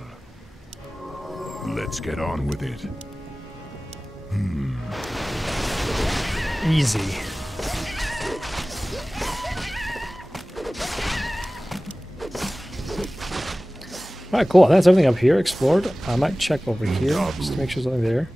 Let's get on with it. Hmm. Easy. Alright, cool. That's everything up here explored. I might check over here just to make sure there's nothing there.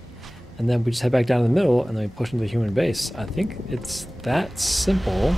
And then we just head back down to the middle and then we push into the human base. I think it's that simple.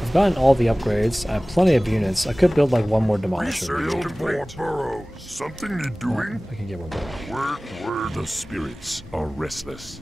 I've gotten all the upgrades. I have plenty of units. I could build like one more demolisher. Research Build more complete. burrows. Something need doing? I can get one more. Work, work. The spirits are restless.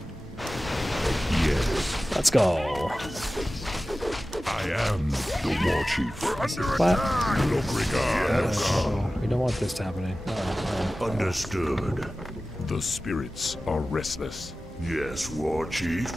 Yes, Let's go. I am the war chief. We're under Clap. attack. Lokrigar Oh, we don't want this happening. Alright, alright. Understood. The spirits are restless. Yes, War Chief.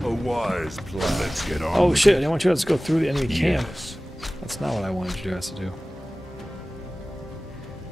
A wise plan. Let's get on. Oh shit, I it. didn't want you guys to go through the enemy camp. Yes. That's not what I wanted you guys to do.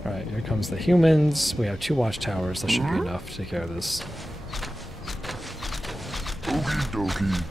Alright, here comes the humans. We have two watchtowers. That should be hmm? enough to take care of this. Okie dokie.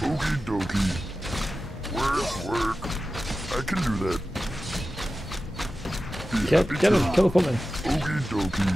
Okie dokie. Work, work. I can do that. Be Kill, happy get him, kill the footman. Okie dokie.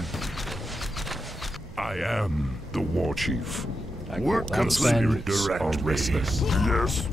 I am the war chief. Alright, cool. Work That's The been spirits direct restless. Yes.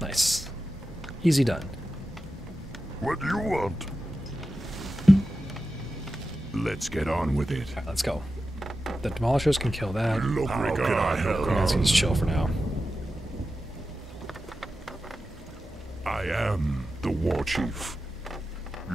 nice. Easy done. What do you want? Let's get on with it. Alright, let's go. The demolishers can kill that. You How can I Lokrigar help? guys can Nogal. just chill for now. I am the war chief.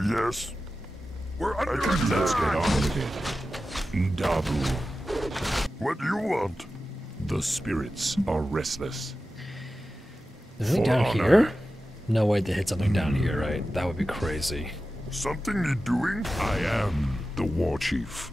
Yes. We're under Let's get attack. on with it. Dabu. What do you want? The spirits are restless. Is anything For down honor. here? No way to hit something down mm. here, right? That would be crazy. Something need doing? I am the war chief.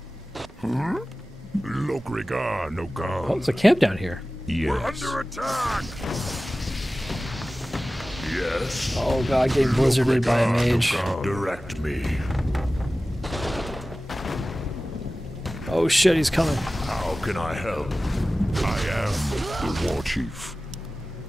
Huh? Lokrigar Oh, Nogal. there's a camp down here. We're Yes. under attack. Yes. Oh god, getting blizzarded by a mage. Direct me. Oh shit, he's coming. How can I help? I am the war chief.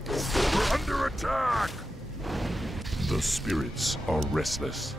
We're under attack. The spirits are restless.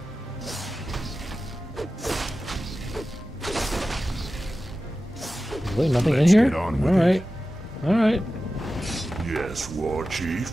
Really, nothing Let's in here? get on with Alright. Alright. Yes, War Chief.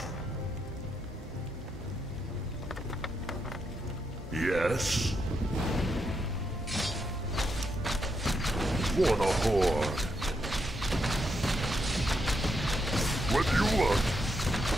Yes. Want a horde? What do you want?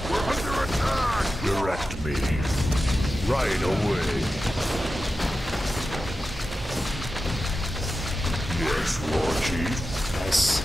We're under attack. Direct me. Right away. Yes, War Chief. Nice.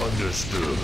Understood.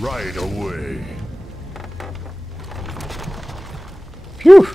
Right away. Phew!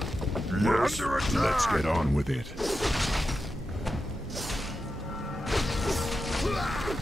Yes, let's get on with it.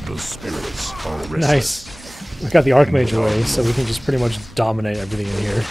The spirits are restless. Nice. We got the Archmage away, so we can just pretty much dominate everything in here.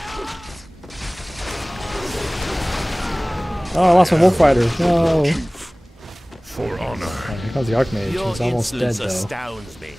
Oh, I lost my Wolf Rider. No. For honor. Oh, here comes the Archmage. Your He's almost dead, insolence though. astounds me.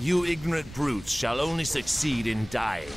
You ignorant brutes shall only succeed in dying.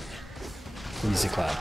Easy clap.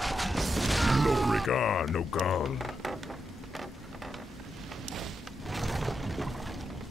No regard, no gal.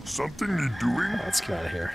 Something need doing? Let's get out of here.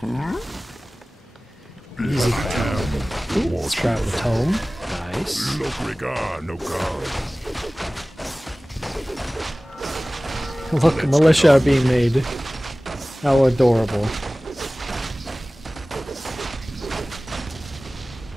Hmm? Easy clap. Ooh, let's grab the tome. Nice. No regard, no gal. Look, militia are being made. How adorable.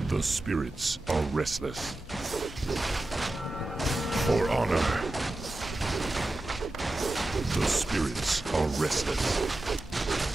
The spirits are restless. For honor. The spirits are restless.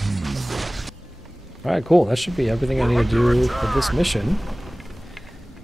Hmm. Alright, cool. That should be everything I need to do for this mission.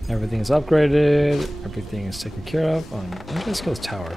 Everything is upgraded. Everything is taken care of. On to tower.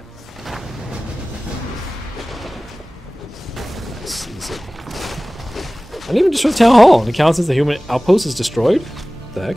And even destroy the town hall. It counts as the human outpost is destroyed. What the heck?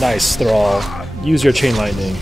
Nice, Thrall. Use your chain lightning.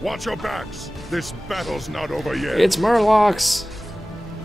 Watch your backs. This battle's not over yet. It's Murlocs.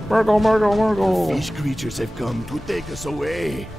Murgle, Murgle, Murgle. These creatures have come to take us away.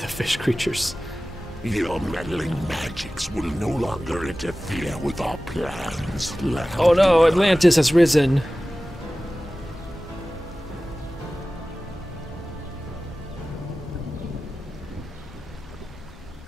The fish creatures. Your meddling magics will no longer interfere with our plans. Oh no, Atlantis has risen.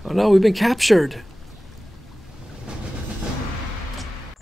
Oh no, we've been captured.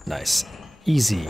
Nice. Easy.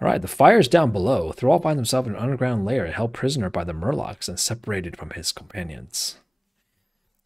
Alright, the fire's down below. Thrall finds himself in an underground lair, held prisoner by the Murlocs and separated from his companions.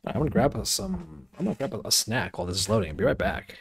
I'm gonna grab some. I'm gonna grab a, a snack while this is loading. Be right back.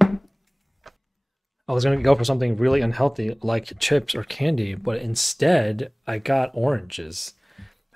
I was gonna go for something really unhealthy like chips or candy, but instead I got oranges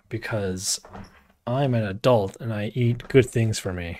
because I'm an adult and I eat good things for me.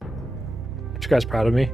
Aren't you guys proud of me?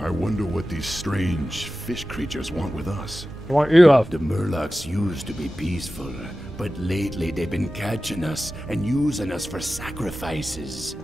I wonder what these strange fish creatures want with us. I want you up. The Murlocs used to be peaceful, but lately they've been catching us and using us for sacrifices.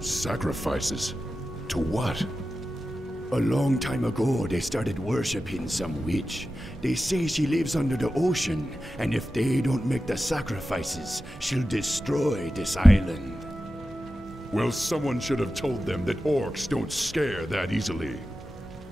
Sacrifices? To what? A long time ago, they started worshipping some witch. They say she lives under the ocean, and if they don't make the sacrifices, she'll destroy this island. Well, someone should have told them that orcs don't scare that easily.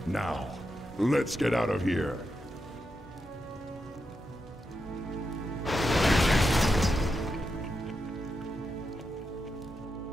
Now, let's get out of here.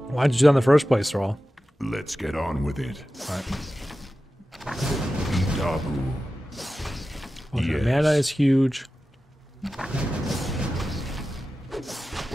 Why'd you do that in the first place, Thrall? Let's get on with it. Alright. Dabu. Okay, Yes. mana is huge.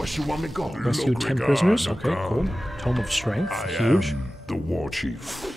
Rescue 10 prisoners. Okay, cool. Tome of Strength. I Huge. am the war chief.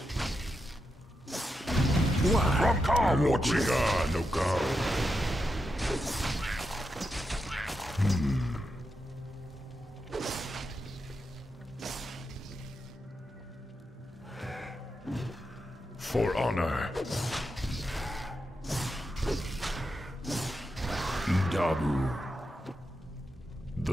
From calm, war chief.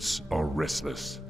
Spirits are restless.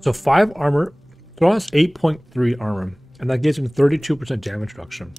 So 5 armor. Thrall 8.3 armor. And that gives him 32% damage reduction.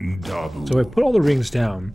Dabu. So if I put all the rings down,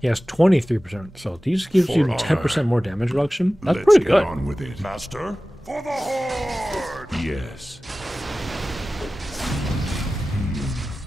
he has 23%. So these gives you 10% more damage reduction. That's Let's pretty get good. on with it. Master, for the Horde! Yes.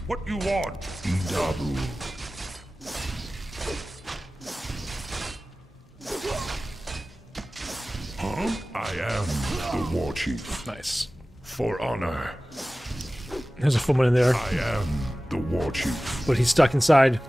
What you want? Dabu. Huh? I am the war chief. Nice. For honor. There's a footman in there. I am the war chief. But he's stuck inside.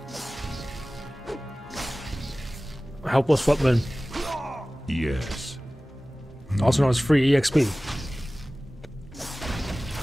A helpless footman. Yes. Also known as free EXP.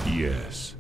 Yes.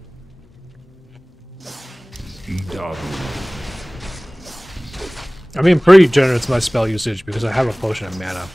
Double. I mean, pretty generous my spell usage because I have a potion of mana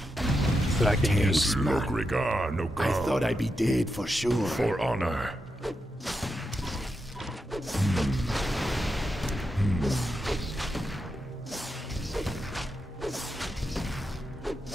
that I can use. Look, regard, no I thought I'd be dead for sure. For honor.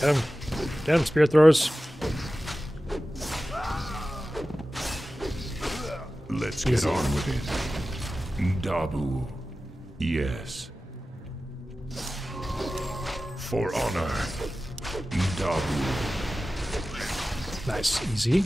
Get him. Get him, spear throwers. Let's get on with it. Dabu. Yes. For honor. Nice. Easy.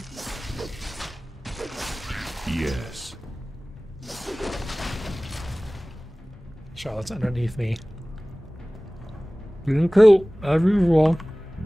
Yes. Charlotte's underneath me. Being cool, as usual.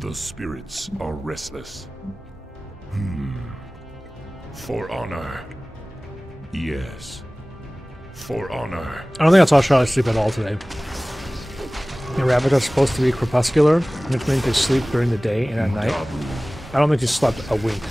The spirits are restless. Hmm. For honor. Yes. For honor. I don't think I saw Charlotte sleep at all today. The rabbits are supposed to be crepuscular, which means they sleep during the day and at night. I don't think she slept a wink.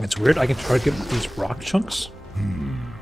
It's weird, I can target these rock chunks. Am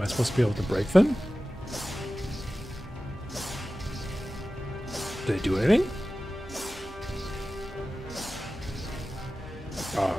I supposed to be able to break them? Do they do anything? Ah.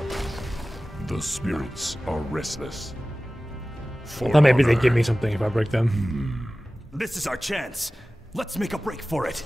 The spirits are restless. For Or maybe they honor. give me something if I break them. Hmm. This is our chance. Let's make a break for it.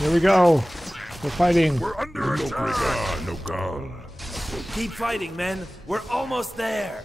Here we go. We're fighting. We're under No attack. no God. Keep fighting, men. We're almost there.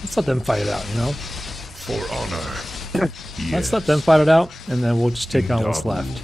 Let's let them fight it out, you know? For honor. Let's let them fight it out, and then we'll just take on what's left.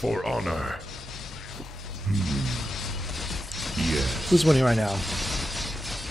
For honor. Hmm. Yes. Who's winning right now?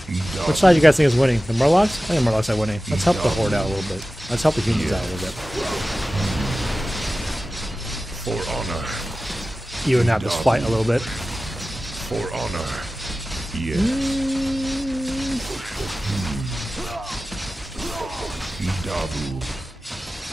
Which side you guys think is winning? The Murlocs? I think the Murlocs are winning. Let's help the Horde out a little bit. Let's help the humans out a little bit. For honor. Even out this fight a little bit. For honor. Yes. Hmm.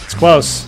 It's close.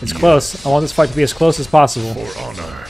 It's close. I want this fight to be as close as possible. For honor.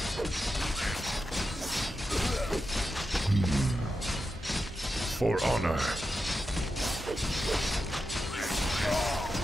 For honor.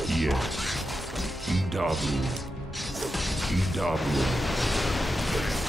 Yes. Dabu. Dabu.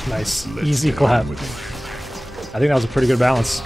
Nice. Let's Easy clap. I think that was a pretty good balance.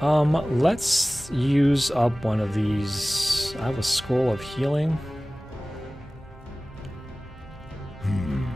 Um, let's use up one of these. I have a scroll of healing.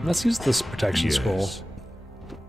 Let's use this protection scroll.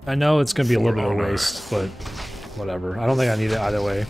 I know it's going to be a little bit of a waste, but whatever. I don't think I need it either way.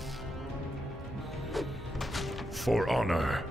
For honor.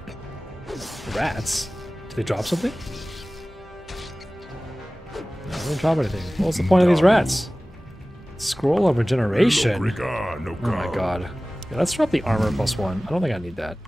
Rats? Did they drop something? No, they didn't drop anything. What's the point of these rats? Scroll of regeneration. No uh, Oh my God. Yeah, let's drop the armor plus one. I don't think I need that.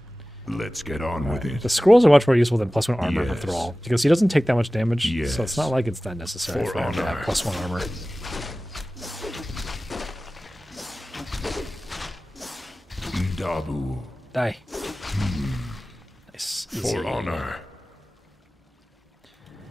Let's get on with it. The scrolls are much more useful than plus one armor Yes. for Thrall. Because he doesn't take that much damage, so it's not like it's that necessary For for, him to have plus one armor. Dabu. Die. Hmm. Nice. Easy. For honor.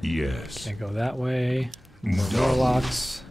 Yes. Can't go that way. More Murlocs.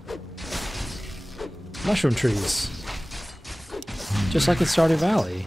Mushroom trees. Just like in Stardew Valley.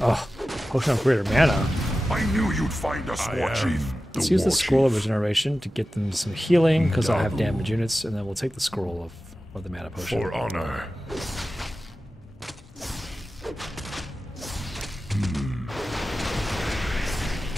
Oh, potion of greater mana. I knew you'd find us, I War Chief. Let's use the scroll of regeneration to get them some healing because I'll have damage units, and then we'll take the scroll of, of the mana potion. For honor.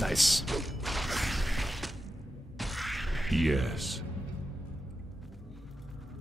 Nice. Yes.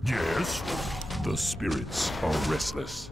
Yes? The spirits are restless.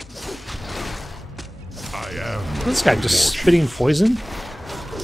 I am. This guy just spitting poison?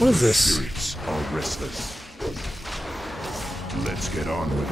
What is this? Spirits are restless. Let's get on with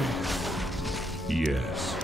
it. Yes.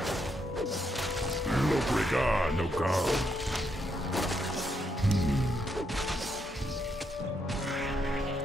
Look regard, no God.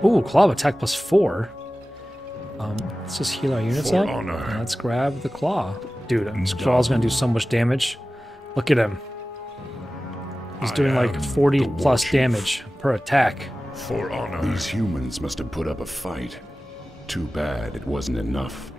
Ooh, claw attack plus four. Um, let's just heal our units For up. honor. And let's grab the claw. Dude, this claw's gonna do so much damage. Look at him. He's I doing like 40 plus chief. damage per attack. For honor. These humans must have put up a fight. Too bad it wasn't enough.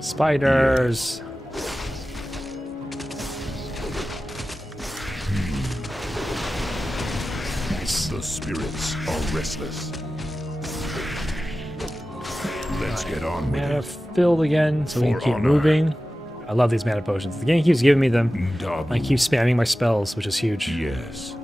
Spiders. The spirits are restless. Let's get on with Mana it. filled again, so we can keep honor. moving. I love these mana potions. The game keeps giving me them. I keep spamming my spells, which is huge. Yes.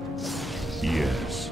Yes.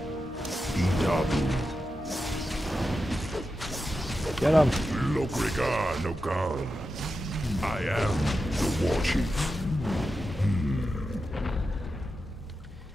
Dabu. Get him. Lokrigar Nogal. I am the war chief.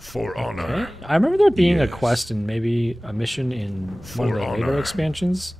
For honor. Okay. I remember there being a quest and maybe a mission in one of For the later expansions,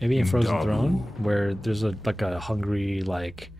maybe in Frozen Dabu. Throne, where there's a like a hungry like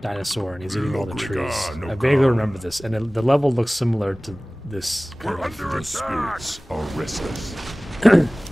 dinosaur and he's eating all the trees. Lokrigar I vaguely remember this, and it, the level looks similar to this. Kind We're of. under the spirits are restless. Hmm.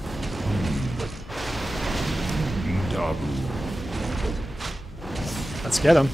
Let's get him.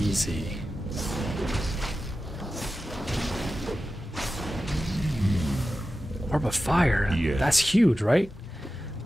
Easy. Orb of Fire. Yes. That's huge, right?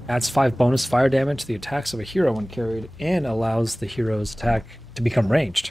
Adds 5 bonus fire damage to the attacks of a hero when carried and allows the hero's attack to become ranged.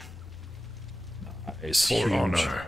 Nice. For huge. honor.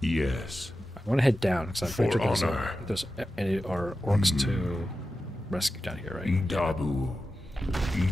Yes. I want to head down because I'm pretty For sure there's, a, honor. there's any or orcs hmm. to rescue down here, right? Dabu.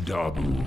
Dabu.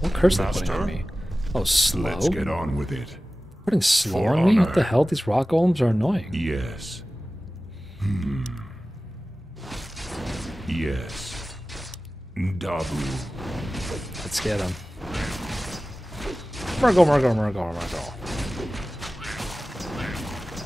What curse they putting on me? Oh, slow? Let's get on with it. Putting slow on me? What the hell? These rock golems are annoying. Yes. Hmm. Yes. Dabu. Let's get him. Murgle, Murgle, Murgle, Murgle.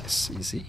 Nice, easy.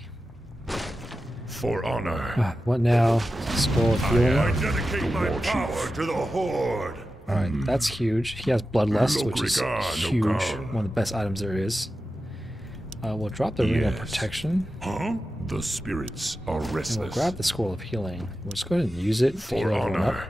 For honor. Ah, what now? Skull of I healing. am Dedicate my power chief. to the Horde. Alright, that's huge. He has Bloodlust, which is huge. Nogal. One of the best items there is. Uh, we'll drop the ring of protection. Huh? The spirits are And we'll restless. grab the scroll of healing. We'll just go ahead and use it For heal everyone up. honor.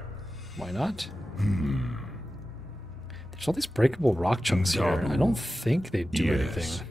Why not? Hmm. There's all these breakable rock chunks here. I don't think they do Yes. anything.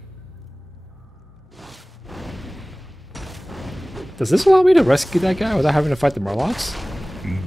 Does this allow me to rescue that guy without having to fight the Murlocs?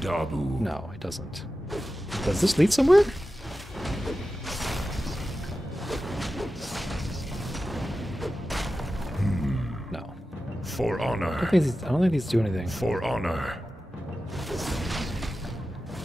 Dabu. No, it doesn't. Does this lead somewhere? For I don't, honor. think these, I don't think these do anything. For honor.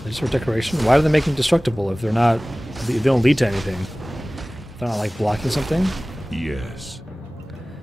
They're just for decoration. Why do they make them destructible if they're not? They they don't lead to anything. They're not like blocking something. Yes.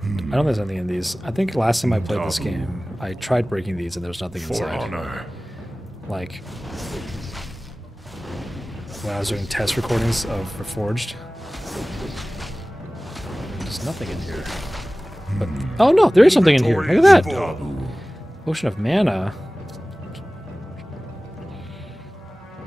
I don't think there's anything in these. I think last time I played this game, I tried breaking these and there was nothing For inside. honor. Like when I was doing test recordings of Reforged. There's nothing in here. But, oh no, there is something in here. Look at that. Potion of mana.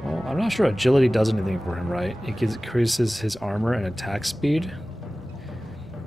Well, I'm not sure agility does anything for him, right? It gives, increases his armor and attack speed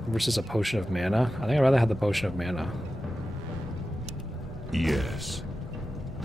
versus a potion of mana. I think I'd rather have the potion of mana. Yes.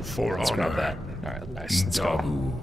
For Let's honor. grab that. All right, nice. Let's go. Dabu.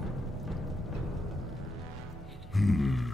Hmm.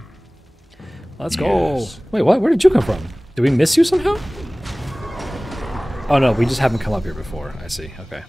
Let's go. Yes. Wait, what? Where did you come from? Did we miss you somehow? Oh no, we just haven't come up here before. I see. Okay.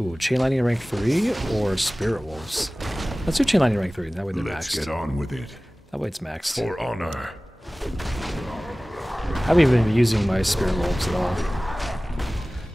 Ooh, chain lightning rank three or spirit wolves. Let's do chain lightning rank three. That way they're Let's maxed. get on with it. That way it's maxed. For honor. I haven't even been using my spirit wolves at all.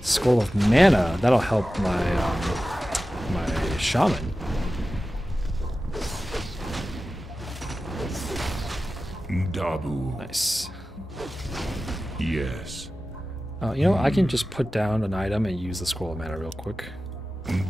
Scroll of mana. That'll help my um, my shaman. Dabu. Nice. Yes. Uh, you know, I can just put down an item and use the scroll of mana real quick.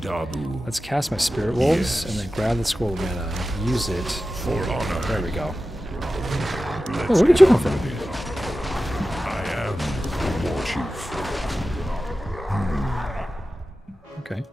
Dabu. Let's cast my spirit wolves Yes. and then grab the scroll of mana. Use it. For honor. There we go. Let's Oh, where did you come from? on with it. I am the war chief. Okay.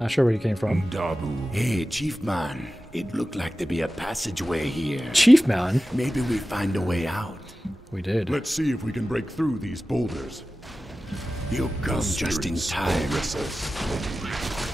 Not sure where you came from. Dabu. Hey, Chief Man. It looked like there'd be a passageway here. Chief Man. Maybe we find a way out. We did. Let's see if we can break through these boulders. You come just in time.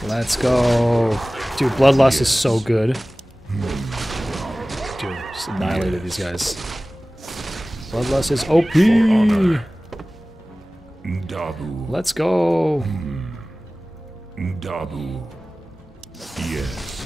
Let's go. Dude, Bloodlust is so good. Hmm. Dude, just annihilated these guys. Bloodlust is OP. Dabu. Let's go. Hmm. Dabu. Yes.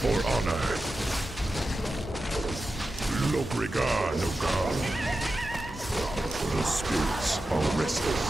For honor. Lokrigar Nogar. The spirits are restless.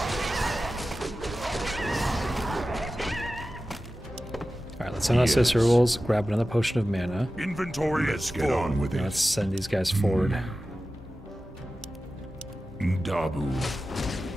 Alright, let's send out Sister Rules, grab another potion of mana. Inventory Let's is get full. on with Now it. let's send these guys forward. Hmm. Dabu.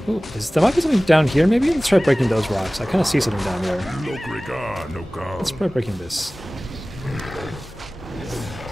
Ooh, is, there might be something down here maybe? Let's try breaking those rocks. I kind of see something down there. Let's try breaking this.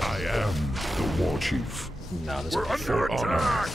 I am the war chief. No, there's We're a under attack.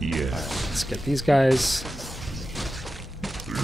Yes. Let's get these guys.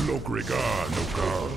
Lokrigar Nogar.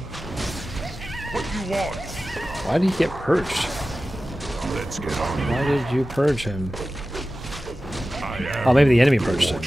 What you want? Why did he get purged? Let's get on. Why did you purge him? I am Oh, maybe the enemy purged him.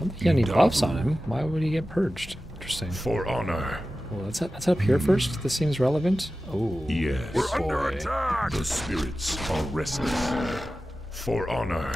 War. I don't think he had any buffs on him. Why would he get purged? Interesting. For honor. Well, let's let's head up here first. This seems relevant. Oh, Yes. We're under attack. The spirits are restless. For honor.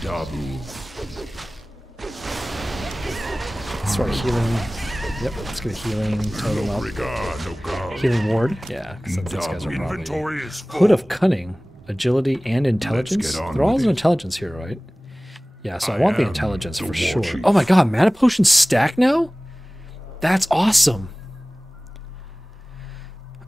Dabu. Let's healing. Yep, let's get a healing totem up. Lokrigar Nogar. Healing ward. Yeah, because these guys are probably. Inventory is full. Hood of Cunning, Agility, and Intelligence. get on They're all with an intelligence here, right? Yeah, so I, I want the intelligence the for sure. chief. Oh my god, mana potions stack now? That's awesome.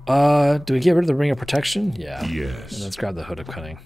Uh, do we get rid of the Ring of Protection? Yeah. Yes. And let's grab the Hood of Cunning.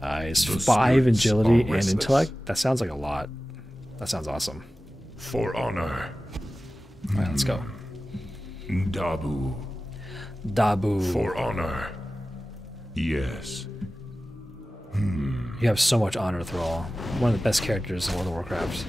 Nice. The Five agility and intellect. That sounds like a lot. That sounds awesome. For honor. All right, let's go. Dabu. Dabu. For honor. Yes. You have so much honor, Thrall. One of the best characters in World of Warcraft.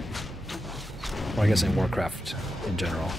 Well, I guess in Warcraft in general.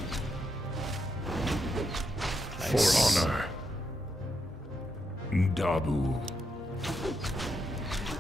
Nice. For honor. Dabu.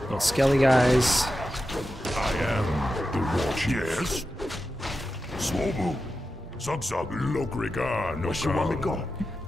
Little skelly guys. I am the war chief. Yes. Swobu. Zug Zug. Lokrigar no you want me Nogar. go?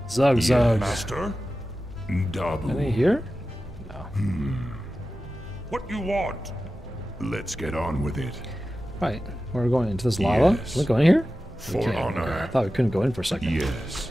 Zug zug. Master? Any Dabu. here? Hmm. What you want? Let's get on with it. Right. We're going into this lava. Yes. Can we go in here? For Okay, honor. okay. I thought we couldn't go in for a second. Yes.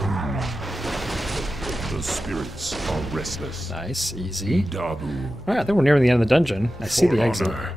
Hmm. The spirits are restless. Nice. Easy. Dabu. Alright, I think we're nearing the end of the dungeon. I see For the exit. honor.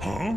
Huh?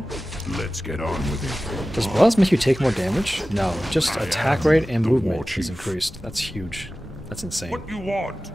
Let's get on with it. Does Bless make you take more damage? No, just I attack rate and movement is increased. That's huge. That's insane. What you want?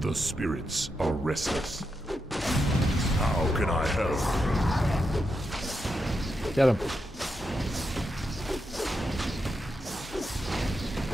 The spirits are restless. How can I help? Get him.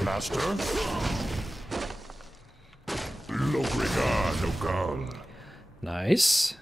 Master? Lokrigar Nogal. Nice.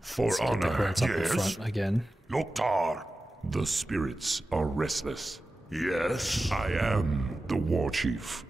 For Let's honor. yes. again. Loktar. The spirits are restless. Yes. I am the war chief.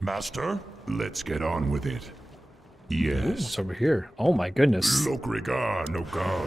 Master? Let's get on with it. Yes. What's over here? Oh my goodness. Lokrigar Nogal.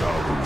Dabu.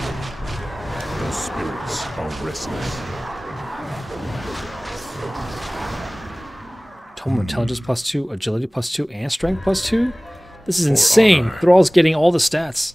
The spirits are restless. Of Intelligence plus two, Agility plus two, and Strength plus two? This is insane. Thrall's getting all the stats.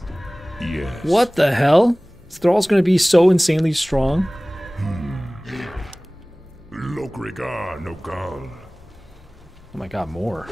Yes. What the hell? Thrall's gonna be so insanely strong. Nogal. Oh my god, more.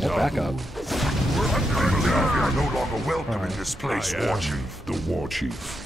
More backup. Attack. We are no longer welcome in this place, I War Chief. the war chief.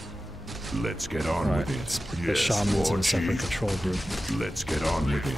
Let's get on Alright, with let's it. put the Yes, shamans in a separate control group. Let's get on with it.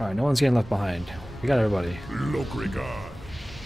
Alright, no one's getting left behind. We got everybody. Lokrigar.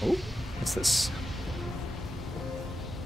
Oh, what's this?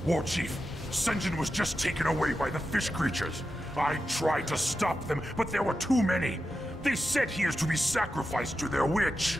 War Chief, Sen'jin was just taken away by the fish creatures. I tried to stop them, but there were too many. They said he is to be sacrificed to their witch.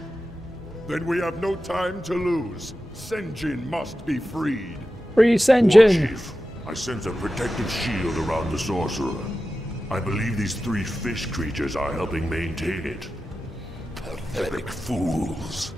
Then we have no time to lose. Sen'jin must be freed. Free War Sen'jin! Chief, I sense a protective shield around the sorcerer. I believe these three fish creatures are helping maintain it. Pathetic fools.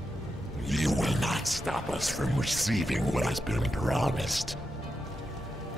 You will not stop us from receiving what has been promised.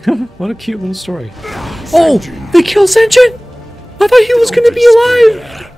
what a cute little story. Oh, oh, they killed Sen'jin? I thought he was going to be alive.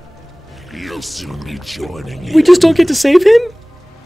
He'll soon be joining you. We just don't get to save him?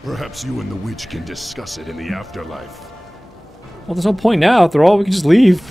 Perhaps you and the witch can discuss it in the afterlife. Well, there's no point now. After all, we can just leave.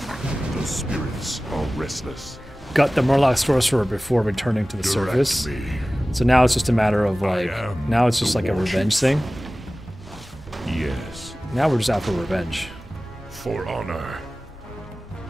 The spirits are restless. Got the Murloc sorcerer before returning to the surface. So now it's just a matter of like, now it's just like a revenge thing. Yes. Now we're just out for revenge. For honor.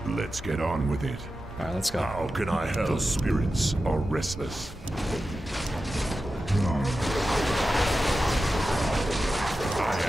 Let's get on with it. Alright, let's go. How can I help? The spirits are restless.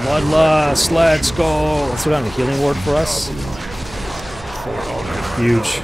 Bloodlust, let's go. Let's go down to healing ward for us. Huge.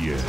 Yes.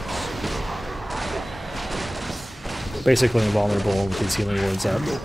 Basically invulnerable with these healing wards up. Huge.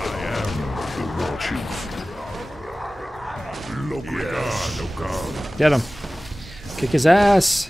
I am the War Chief. Look yes. God. Get him. Kick his ass.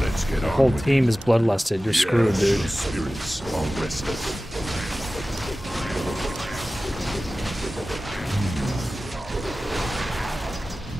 Let's get The whole team is bloodlusted. You're screwed, dude. The spirits are restless.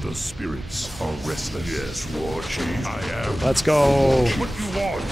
Hmm. The spirits are restless. Yes, War Chief. I am. Let's go. What you want?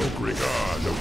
Look, regard, oh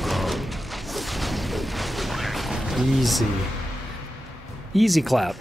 God. Easy. Easy clap.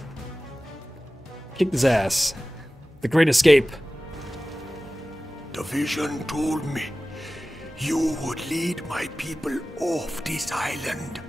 Kick his ass. The great escape. The vision told me you would lead my people off this island.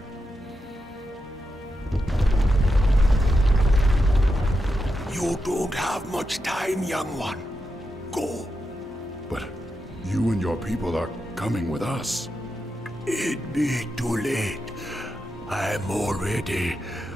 You don't have much time, young one. Go. But you and your people are coming with us. It'd be too late. I'm already gone.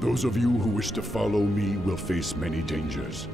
Those of you who wish to follow me will face many dangers.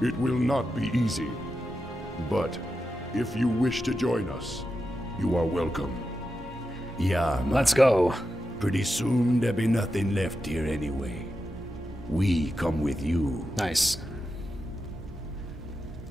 It will not be easy. But if you wish to join us, you are welcome. Yeah, Let's go. Pretty soon there'll be nothing left here anyway. We come with you. Nice.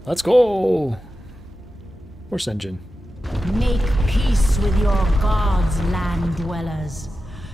Let's go. Horse engine. Make peace with your gods, land dwellers.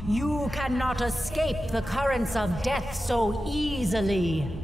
You cannot escape the currents of death so easily.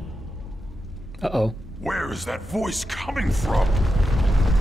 Uh-oh. Where is that voice coming from?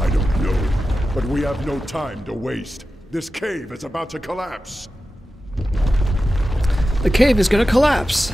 I don't know, but we have no time to waste. This cave is about to collapse. The cave is gonna collapse.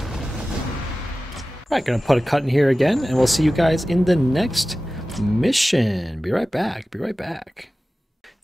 Alright, gonna put a cut in here again, and we'll see you guys in the next mission. Be right back. Be right back.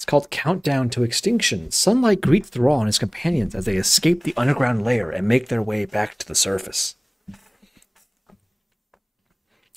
It's called Countdown to Extinction. Sunlight greets Thrall and his companions as they escape the underground lair and make their way back to the surface.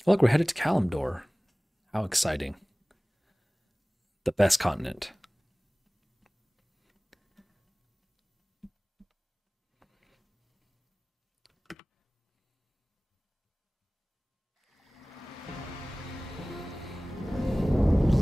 Look, we're headed to Kalimdor. How exciting. The best continent.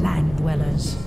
Land dwellers,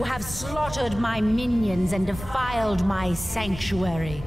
you have slaughtered my minions and defiled my sanctuary.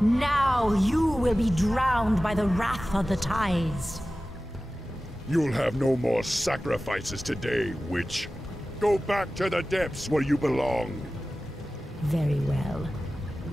Now you will be drowned by the wrath of the tides. You'll have no more sacrifices today, witch. Go back to the depths where you belong. Very well.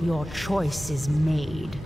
Your choice is made.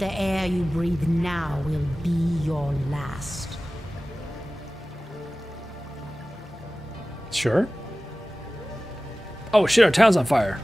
The air you breathe now will be your last. Sure. Oh shit, our town's on fire.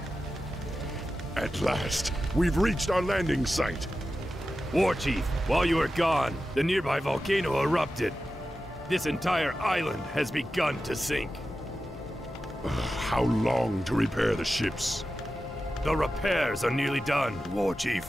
At last, we've reached our landing site. War Chief, while you were gone, the nearby volcano erupted. This entire island has begun to sink. How long to repair the ships? The repairs are nearly done, War Chief.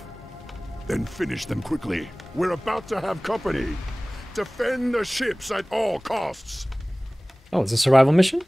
Then finish them quickly. We're about to have company. Defend the ships at all costs. Oh, it's a survival mission?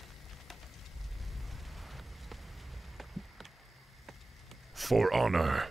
For honor.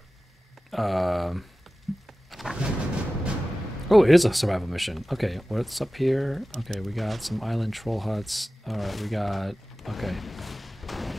Um. Oh, it is a survival mission. Okay, what's up here? Okay, we got some island troll huts. Alright, we got... Okay.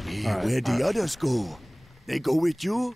Hey, Alright, where'd the others go? They go with you?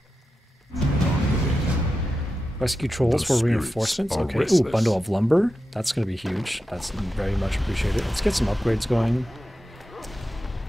Rescue trolls The for reinforcements. are Okay. Ooh, bundle of lumber. That's going to be huge. That's very much appreciated. Let's get some upgrades going.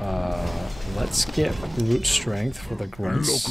Uh, let's get brute strength for the grunts.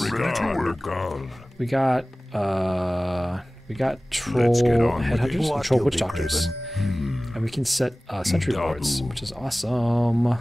We got uh, we got troll Let's get on with headhunters, and troll What witch you'll be doctors, and we can set uh, sentry wards, which is awesome.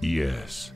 Yes.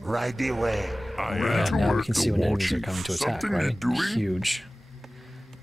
Right away. I Yeah, now we can see when war enemies are coming to attack, Something right? doing? Huge.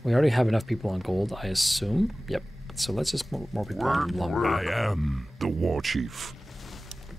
We already have enough people on gold, I assume. Yep. So let's just more, more people on lumber. I am the war chief.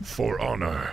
For honor.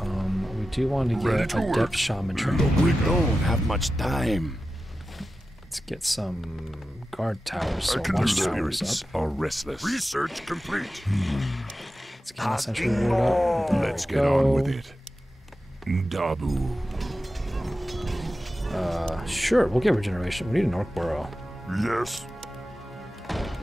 Um, we do want to Ready get to a work. depth shaman training. We don't have much time. Let's get some guard towers, so I can watch do towers spirits up. are restless. Research complete. Let's get an sentry ward up. There Let's we get on with it. Dabu. Uh, sure, we'll get regeneration. We need an orc burrow. Yes.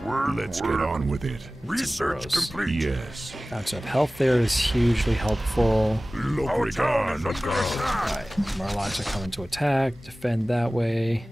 Let's get on with it. Research complete. Yes. Outside health there is hugely helpful. Locrigan, Alright, Murlocs are coming to attack. Defend that way.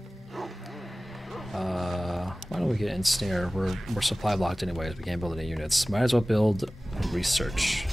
Uh, why don't we get ensnare? We're we're supply blocked anyways. We can't build any units. Might as well build research.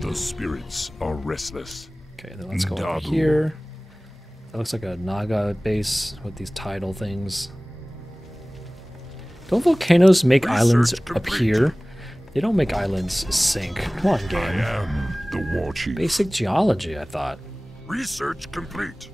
The spirits are restless. Okay, then let's go over here. That looks like a Naga base with these tidal things. Don't volcanoes make islands appear? They don't make islands sink. Come on, game. I am the war chief. Basic geology, I thought. Research complete.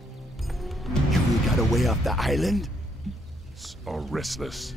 You got away off the island? Are restless.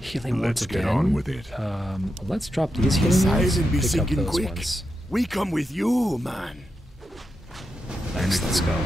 Healing Let's once get on with it. Um, let's drop these healing This ones. island be Pick up those quick. ones. We come with you, man. Nice, let's go.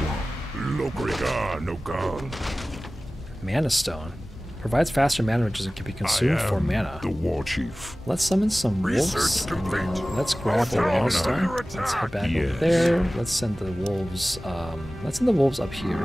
Locrigan, no god. Mana stone. Provides faster mana which can be consumed for mana. The war chief. Let's summon some wolves. Then let's grab the mana stone. Let's head back over there. Let's send the wolves. Um, let's send the wolves up here.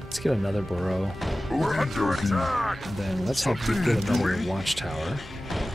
Let's get another burrow. We're under attack. And then let's you get another watchtower.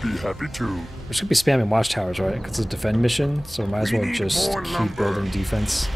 Be happy to. We're just gonna be spamming watchtowers, right? Because it's a defend mission, so we might as well just keep building defense.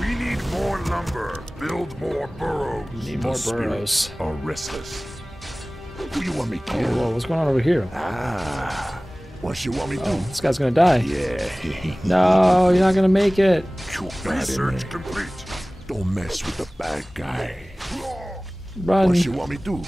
We need more lumber. Build more burrows. We Need more burrows. are restless. Who you want me to Oh, whoa, what's going on over here? Ah. What you want me to Oh, this guy's gonna die. Yeah. No, you're not gonna make it. Research complete. Don't mess with the bad guy. Run. What you want me to do?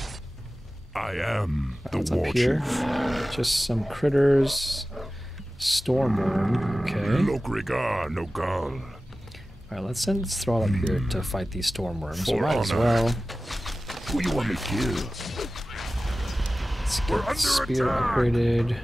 I am the What's war up here? chief. Just some critters. Storm Wyrm. Okay. Locrigan, no god. Alright, let's send Thrall up here to hmm. fight these storm wyrms. For Might as well. Who you want me to kill? Let's get the spear upgraded.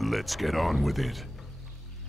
Let's get on with it.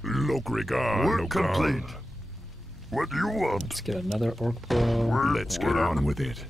Locrigan, Work no complete. What do you want? Let's get another orc bro. Let's get on with it.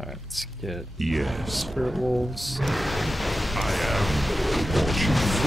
Alright, let's get Yes. spirit wolves. I am.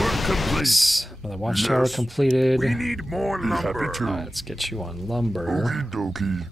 Work complete. Another watchtower Yes. completed. We need more lumber. Alright, let's get you on lumber. Okie dokie.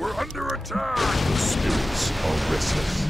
We're under attack. The spirits are restless.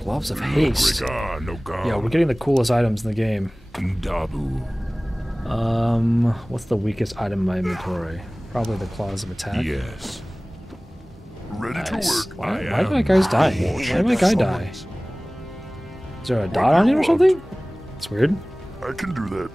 Gloves of haste. God. Yeah, we're getting the coolest items in the game. Dabu. Um, what's the weakest item in my inventory? Probably the claws of attack. Yes. Ready Nice. to work. Why, I why did my am guys die? Why chief. did my guy die? Is there a dot on do it or something? It's weird. I can do that.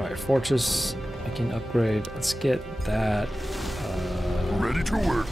Alright, fortress. I can upgrade. Let's get that. Uh, Ready to work.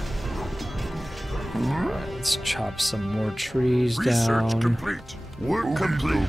alright, let's chop some more trees Research down. complete. Work complete.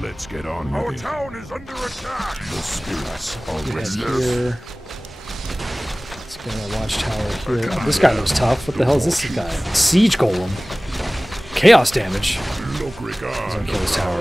Let's get on Our with it. town is under attack. The spirits are Get restless. Let's get a watchtower here. Oh, this guy looks tough. What the hell is this guy? Siege golem. Chaos damage. He's gonna kill this tower.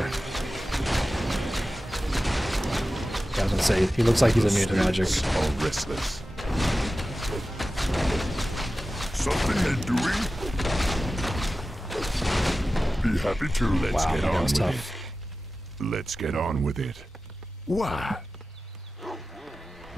Yeah, I was gonna say, he looks like he's immune to magic. restless. Something doing? Be happy to. Let's Wow, get that on was with tough. it. Let's get on with it. What?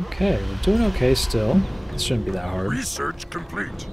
Okay, we're doing okay still. This shouldn't be that hard. Research complete.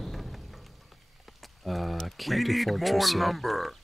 Uh, We can't do need more fortress yet. lumber.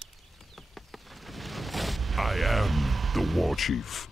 I am the war chief.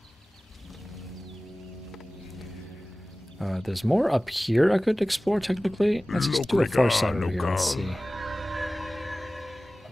Uh, there's more up here I could explore technically. Let's just do a far side Locrigan, over here. Let's see.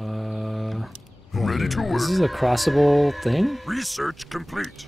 Uh, Ready to This work. is a crossable thing? Research complete.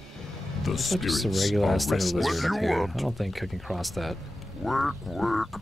The It's not just a regular are ass thing of restless. lizard up here. I don't think I can cross that. Work, work.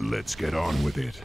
Let's get on with it.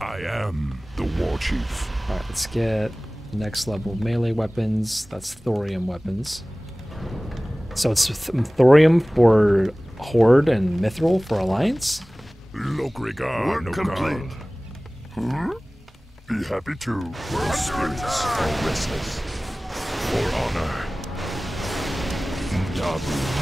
I am the war chief. Alright, let's get next level melee weapons. That's thorium weapons. So it's th- thorium for Horde and Mithril for Alliance? Lokrigar no complete. Hmm? Be happy to. The spirits are restless. For honor. Ndabu.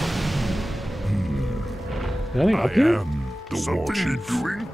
Anything I up here? am the war Something you chief. doing?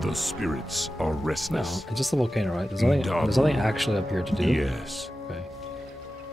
The spirits are restless. No, it's just the volcano, right? There's nothing, there's nothing actually up here to do. Yes. Okay.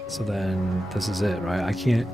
So then this is it, right? I can't.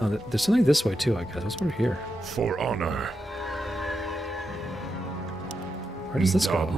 Oh, there's something this way too, I guess. What's over here? For honor. Where does this go?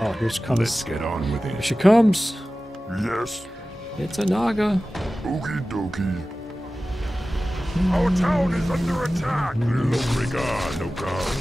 Oh, here she comes. Let's get on with it. Here it. she comes. Yes. It's a Naga. Okie dokie. Our town is under attack. No Lokrigar no God.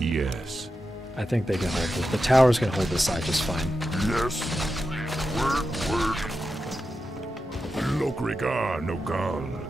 Yes. I think they can hold it. The towers can hold this side just fine. Yes. Work, work. Lokrigar no God.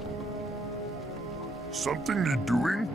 Something you doing?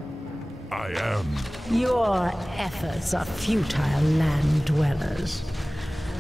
I am. Your efforts are futile, land dwellers.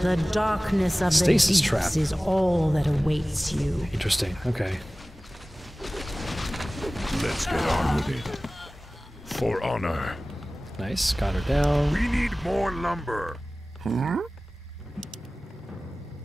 The darkness of Stasis the trap. deeps is all that awaits you. Interesting. Okay. Let's get on with it. For honor. Nice. Got her down. We need more lumber. Hmm?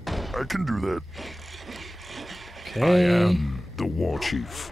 I can do that. I am the war chief.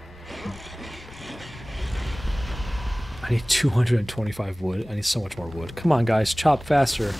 I need 225 wood. I need so much more wood. Come on, guys. Chop faster.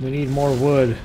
We need more wood.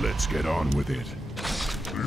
Let's get on with it.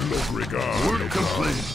Lokrigar no Work God. complete.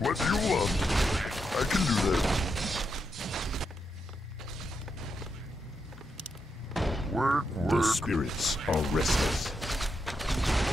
What do you want? I can do that. Work, The spirits are restless.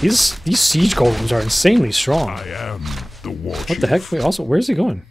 These these siege golems are insanely strong. I am the war What chief. the heck? Wait, also, where's he going?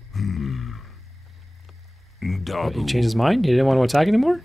Ndabu. What, he changed his mind? He didn't want to attack anymore?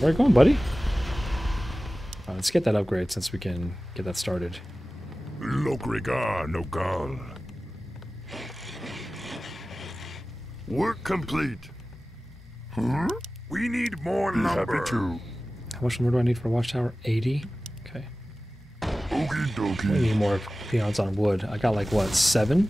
Where are you going, buddy? Uh, let's get that upgrade since we can get that started. Lokrigar no God. Work complete. Hmm? We need more Be lumber. happy to. How much more do I need for a watchtower? 80? Okay. Okie We need more peons on wood. I got like, what, seven?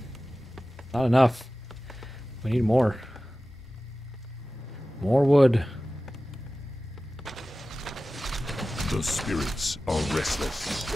Not enough. We need more. More wood. The spirits are restless.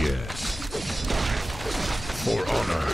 Yes. For honor.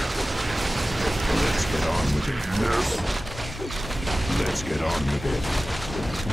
Let's get on with it. Yes. Let's get on with it.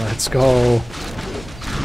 Let's go.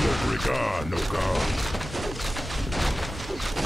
Lokrigar no God.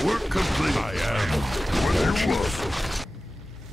Work complete. I am What the war do you chief.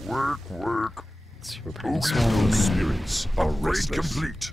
want? Work, work. Let's see, repair this Okay. one. The spirits are restless. complete.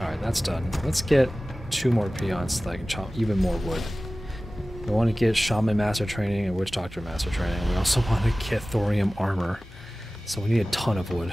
Alright, that's done. Let's get two more peons so that I can chop even more wood. We want to get Shaman Master Training and Witch Doctor Master Training. We also want to get Thorium Armor. So we need a ton of wood.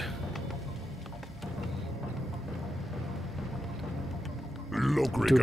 Ready.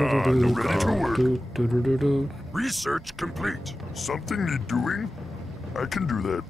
Research complete. Something need doing? I can do that.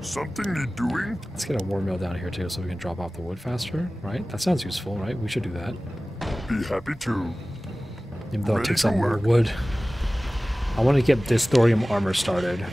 Something need doing? Let's get a war mill down here too so we can drop off the wood faster, right? That sounds useful, right? We should do that. Be happy to. Even though it takes up more wood. I want to get this thorium armor started.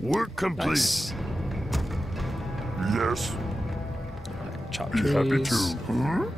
Work complete. Nice. Yes. Chop Be happy trees. Hmm? to. Huh?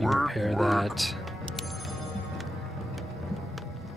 Work, repair work. that.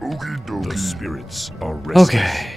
Okie The spirits are restless. Okay.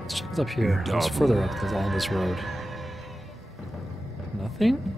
Let's check what's up here. What's Double. further up along this road? Nothing?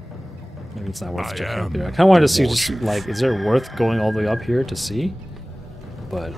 Maybe it's not worth I checking up here. I kind of wanted to see just like, is there worth going all the way up here to see? But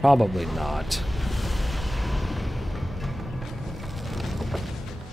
probably not.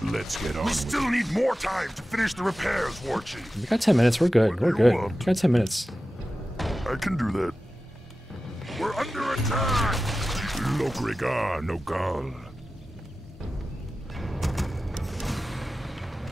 Let's get on. We still need more time to finish the repairs, War Chief. We got 10 minutes. We're good. What We're good. want? We got 10 minutes. I can do that. We're under attack. Lokrigar no God.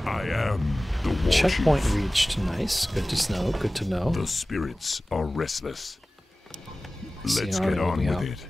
I am the war Checkpoint chief. reached. Nice. Good to know. Good to know. The spirits are restless. Let's get on with out. it.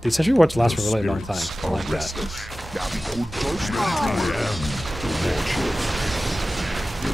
These sentry wards last for a really long time. I like that. restless. I am the war.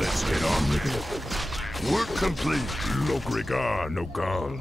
Let's get on with it. Work complete. Lokrigar Nogal.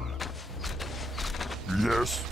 Yes.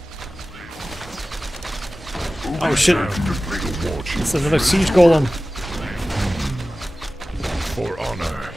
Oh shit! The. It's another siege golem. For honor.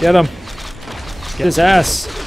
Get him! Get his ass!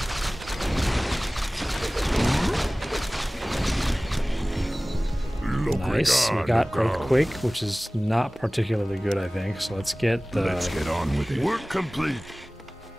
Nice. We got earthquake, which is not particularly good, I think. So let's get the. Let's get on with it. Work complete.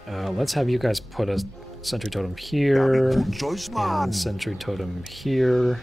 Uh, let's have you guys put a sentry totem here and sentry totem here.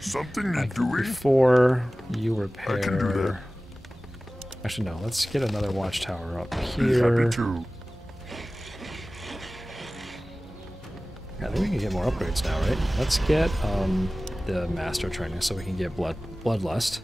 Something Like doing? before you repair... I can do repair. Actually, no. Let's get another watchtower up here. happy to. Yeah, I think we can get more upgrades now, right? Let's get um, the master training so we can get blood bloodlust.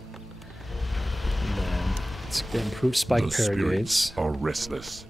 And then let's get improved spike The barricades. spirits are restless.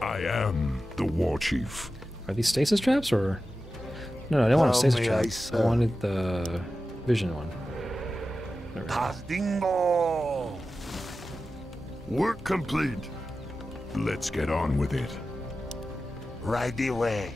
I am the war chief. Are these stasis traps or? No, no, I didn't want a How stasis may trap. I I, wanted the vision one. Castingo! Work complete. Let's get on with it. Right away.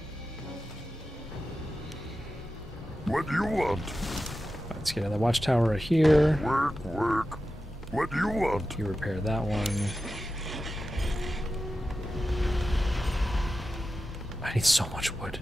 What do you want? Let's get another watchtower here. Work, work. What do you want? You repair that one. I need so much wood.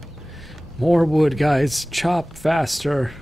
More wood, guys. Chop faster.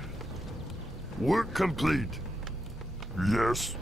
Work complete. Yes.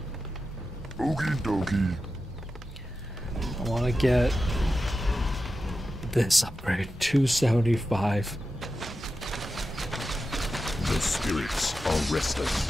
Okie dokie. I want to get this upgrade. 275. The spirits are restless.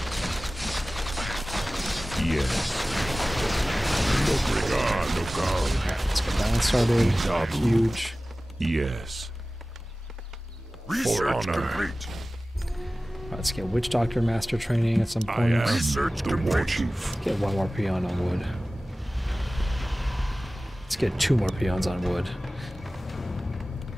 Yes. Lokrigar Nogal. Let's get that one started. Dabu. Huge. Yes. For honor. complete. Let's get Witch Doctor Master training at some point. I point. am the war chief. Get one more peon on wood. Let's get two more peons on wood.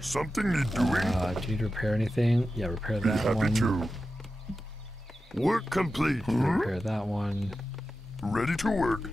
Something need doing? Uh, do you need to repair anything? Yeah, repair Be that happy one. to. Work complete. Repair that one. Ready to work.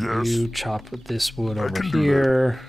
Yes. You chop this wood over do that. here.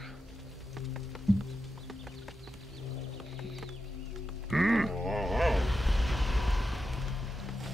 Hmm.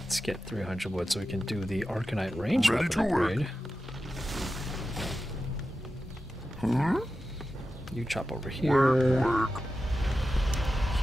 Let's get 300 wood so we can do the Arcanite range Ready weapon to work. upgrade. You chop over here.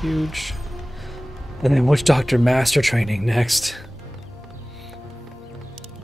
Huge. And then Witch Doctor Master training next.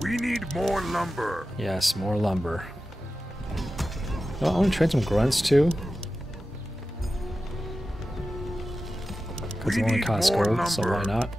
We need more lumber. Yes, more lumber. Oh, I want to train some grunts too. Because We it only need costs gold, so why not?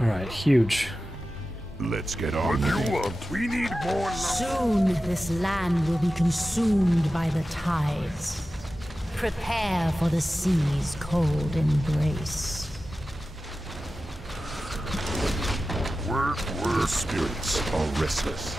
Alright, huge. Let's get on What do you want? We need more lumber. Soon this land will be consumed by the tides. Prepare for the sea's cold embrace. Work, work. The spirits are restless.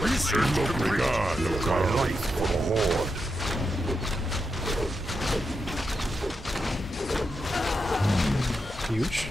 Research complete. Lokrigar Nogal. Light for the horde. Huge.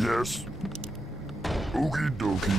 Yes. Okie dokie.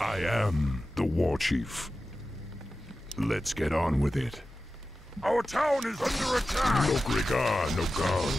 I am the war chief. Let's get on with it. Our town is under attack. No Grigar, no Nogal.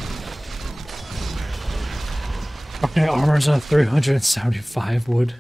Okay, armor's on 375 wood.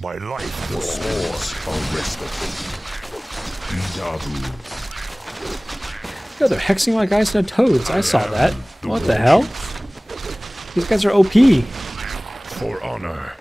My life The spirits are restless. Idabu. Yo, they're hexing my guys into toads. I saw that. the What the war hell? These guys are OP. For honor.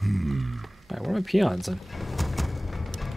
Hmm. where are my peons then?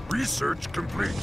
Research complete.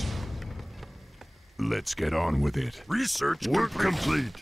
Let's get on with it. Research Work complete.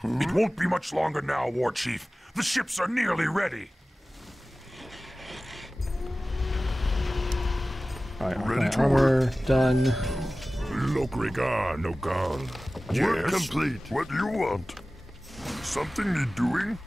complete. It won't be much longer now, War Chief. The ships are nearly ready. Alright, Ready my to armor done. Lok'tar ogar. Work complete. What do you want? Something need doing?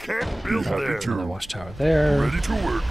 Can't build there. Another watchtower there. Ready to work.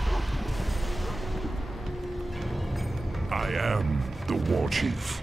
I am the war chief.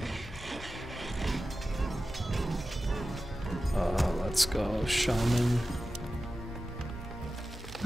Uh, let's go, shaman.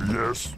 Yes.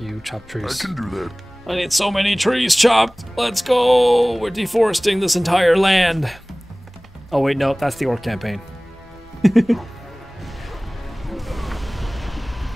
You chop trees. I can do that. I need so many trees chopped. Let's go. We're deforesting this entire land. Oh wait, no, that's the orc campaign.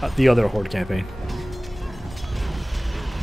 Uh, the other horde campaign.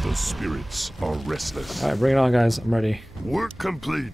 The spirits are restless. All right, bring it on, guys. I'm ready. Work complete.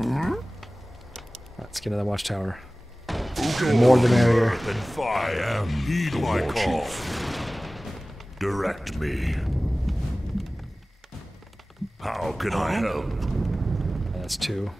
All right, let's get to the watchtower. The more the merrier. Earth and fire. I am Heed the my call. chief. Direct me. How can I help? That's two.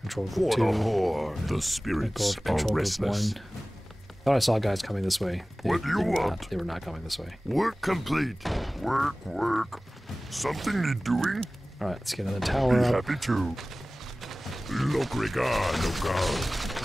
Control the two. horde. The spirits are control group restless. one. Thought I saw guys coming this way. They, What do you they want? Not, they were not coming this way. Work complete. Work, work. Something need doing? All right, let's get another Be tower up. happy to. Lok'tar ogar.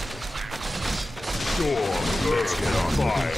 Storm, let's get on fire.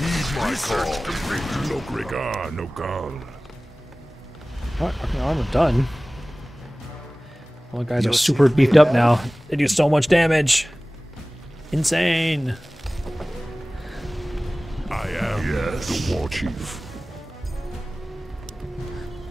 Heed my call. complete. Lok'tar ogar. All right, fucking armor done. All the guys are super beefed up now. They do so much damage. Insane. I am Yes. the war chief.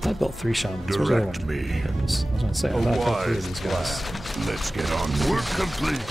I built three shamans. Where's the other Direct me. There. I was gonna say, I A thought I built three of wise these guys. plan. Let's get on. Work complete.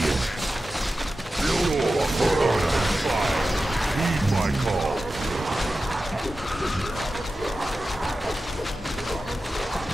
Yes.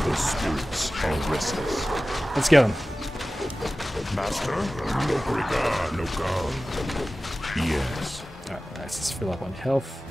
The spirits are restless. Let's get them. Master, Lok'tar ogar. Yes. All right, nice. Let's fill up on health.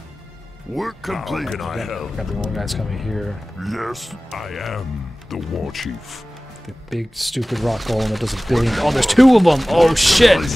Work oh, complete. How can I help? Got the more guys coming here. Yes. I am the war chief. The big stupid rock golem that does a billion. Oh, there's two of them. Oh shit. The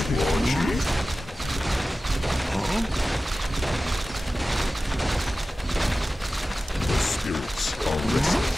spirits are restless.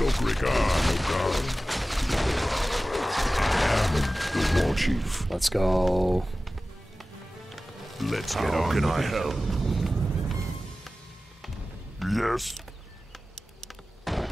Lok'tar ogar. I am the war chief. Let's go. Let's get How on. can I help? Yes.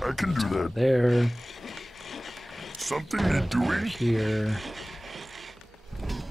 I can do that. There. Something need doing? Here.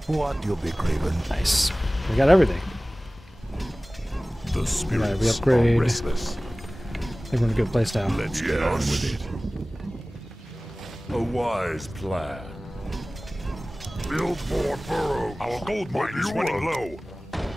What, you'll be raven? Nice. We got everything. The Alright, spirits we upgrade. are restless. I think we're in a good place now. Let's get on with it. A wise plan. Build more burrows. Our gold mine is you running low.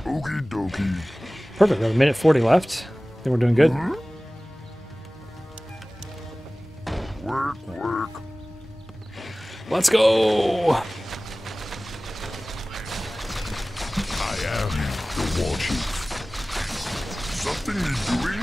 Okie dokie. Perfect. We have a minute 40 left. I think we're doing good. Work, Let's go. I am the war chief. Something need doing?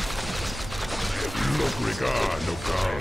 Lok'tar ogar.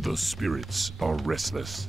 The spirits are restless.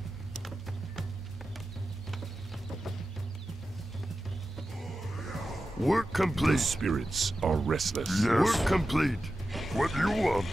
Work The complete. spirits are restless. Yes. Work complete. What do you want?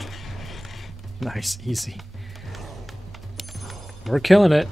Nice. Easy. We're killing it.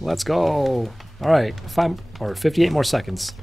Let's go. All right. Five or 58 more seconds.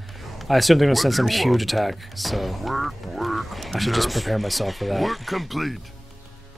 I assume they're going to send some huge attack, so Work, work. I should just prepare myself for that. Work complete.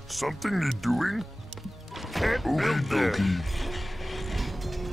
Something need doing? Can't build there.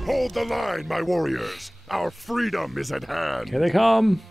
Hold the line, my warriors. Our freedom is at hand. Here they come.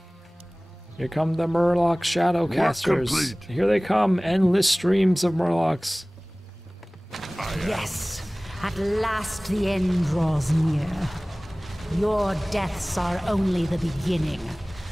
Here come the Murloc Shadowcasters. complete. Here they come. Endless streams of Murlocs. Yes, at last the end draws near. Your deaths are only the beginning.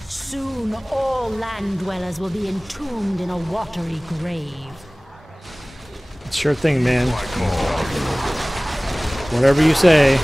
Soon all land dwellers will be entombed in a watery grave. Sure thing, man. Whatever you say.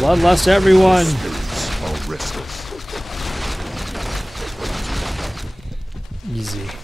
Bloodlust everyone. Easy.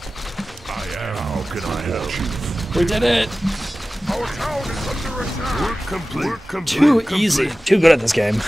I am How can I help you? We did it. Our town is under attack. Work complete. Work complete. Too complete. easy. Too good at this game.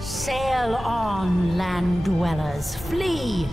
Sail on, land dwellers, flee!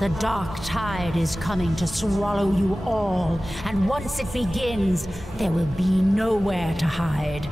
The dark tide is coming to swallow you all, and once it begins, there will be nowhere to hide.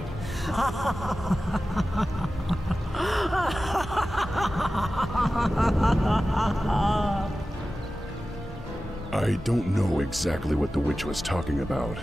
I don't know exactly what the witch was talking about,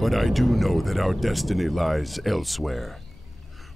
but I do know that our destiny lies elsewhere.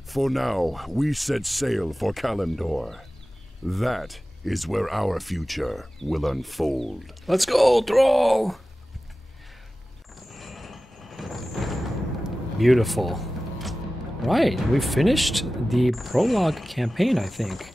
For now, we set sail for Kalimdor. That is where our future will unfold. Let's go, Thrall! Beautiful. Right, we finished the prologue campaign, I think.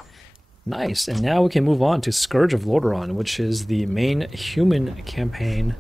Nice, and now we can move on to Scourge of Lordaeron, which is the main human campaign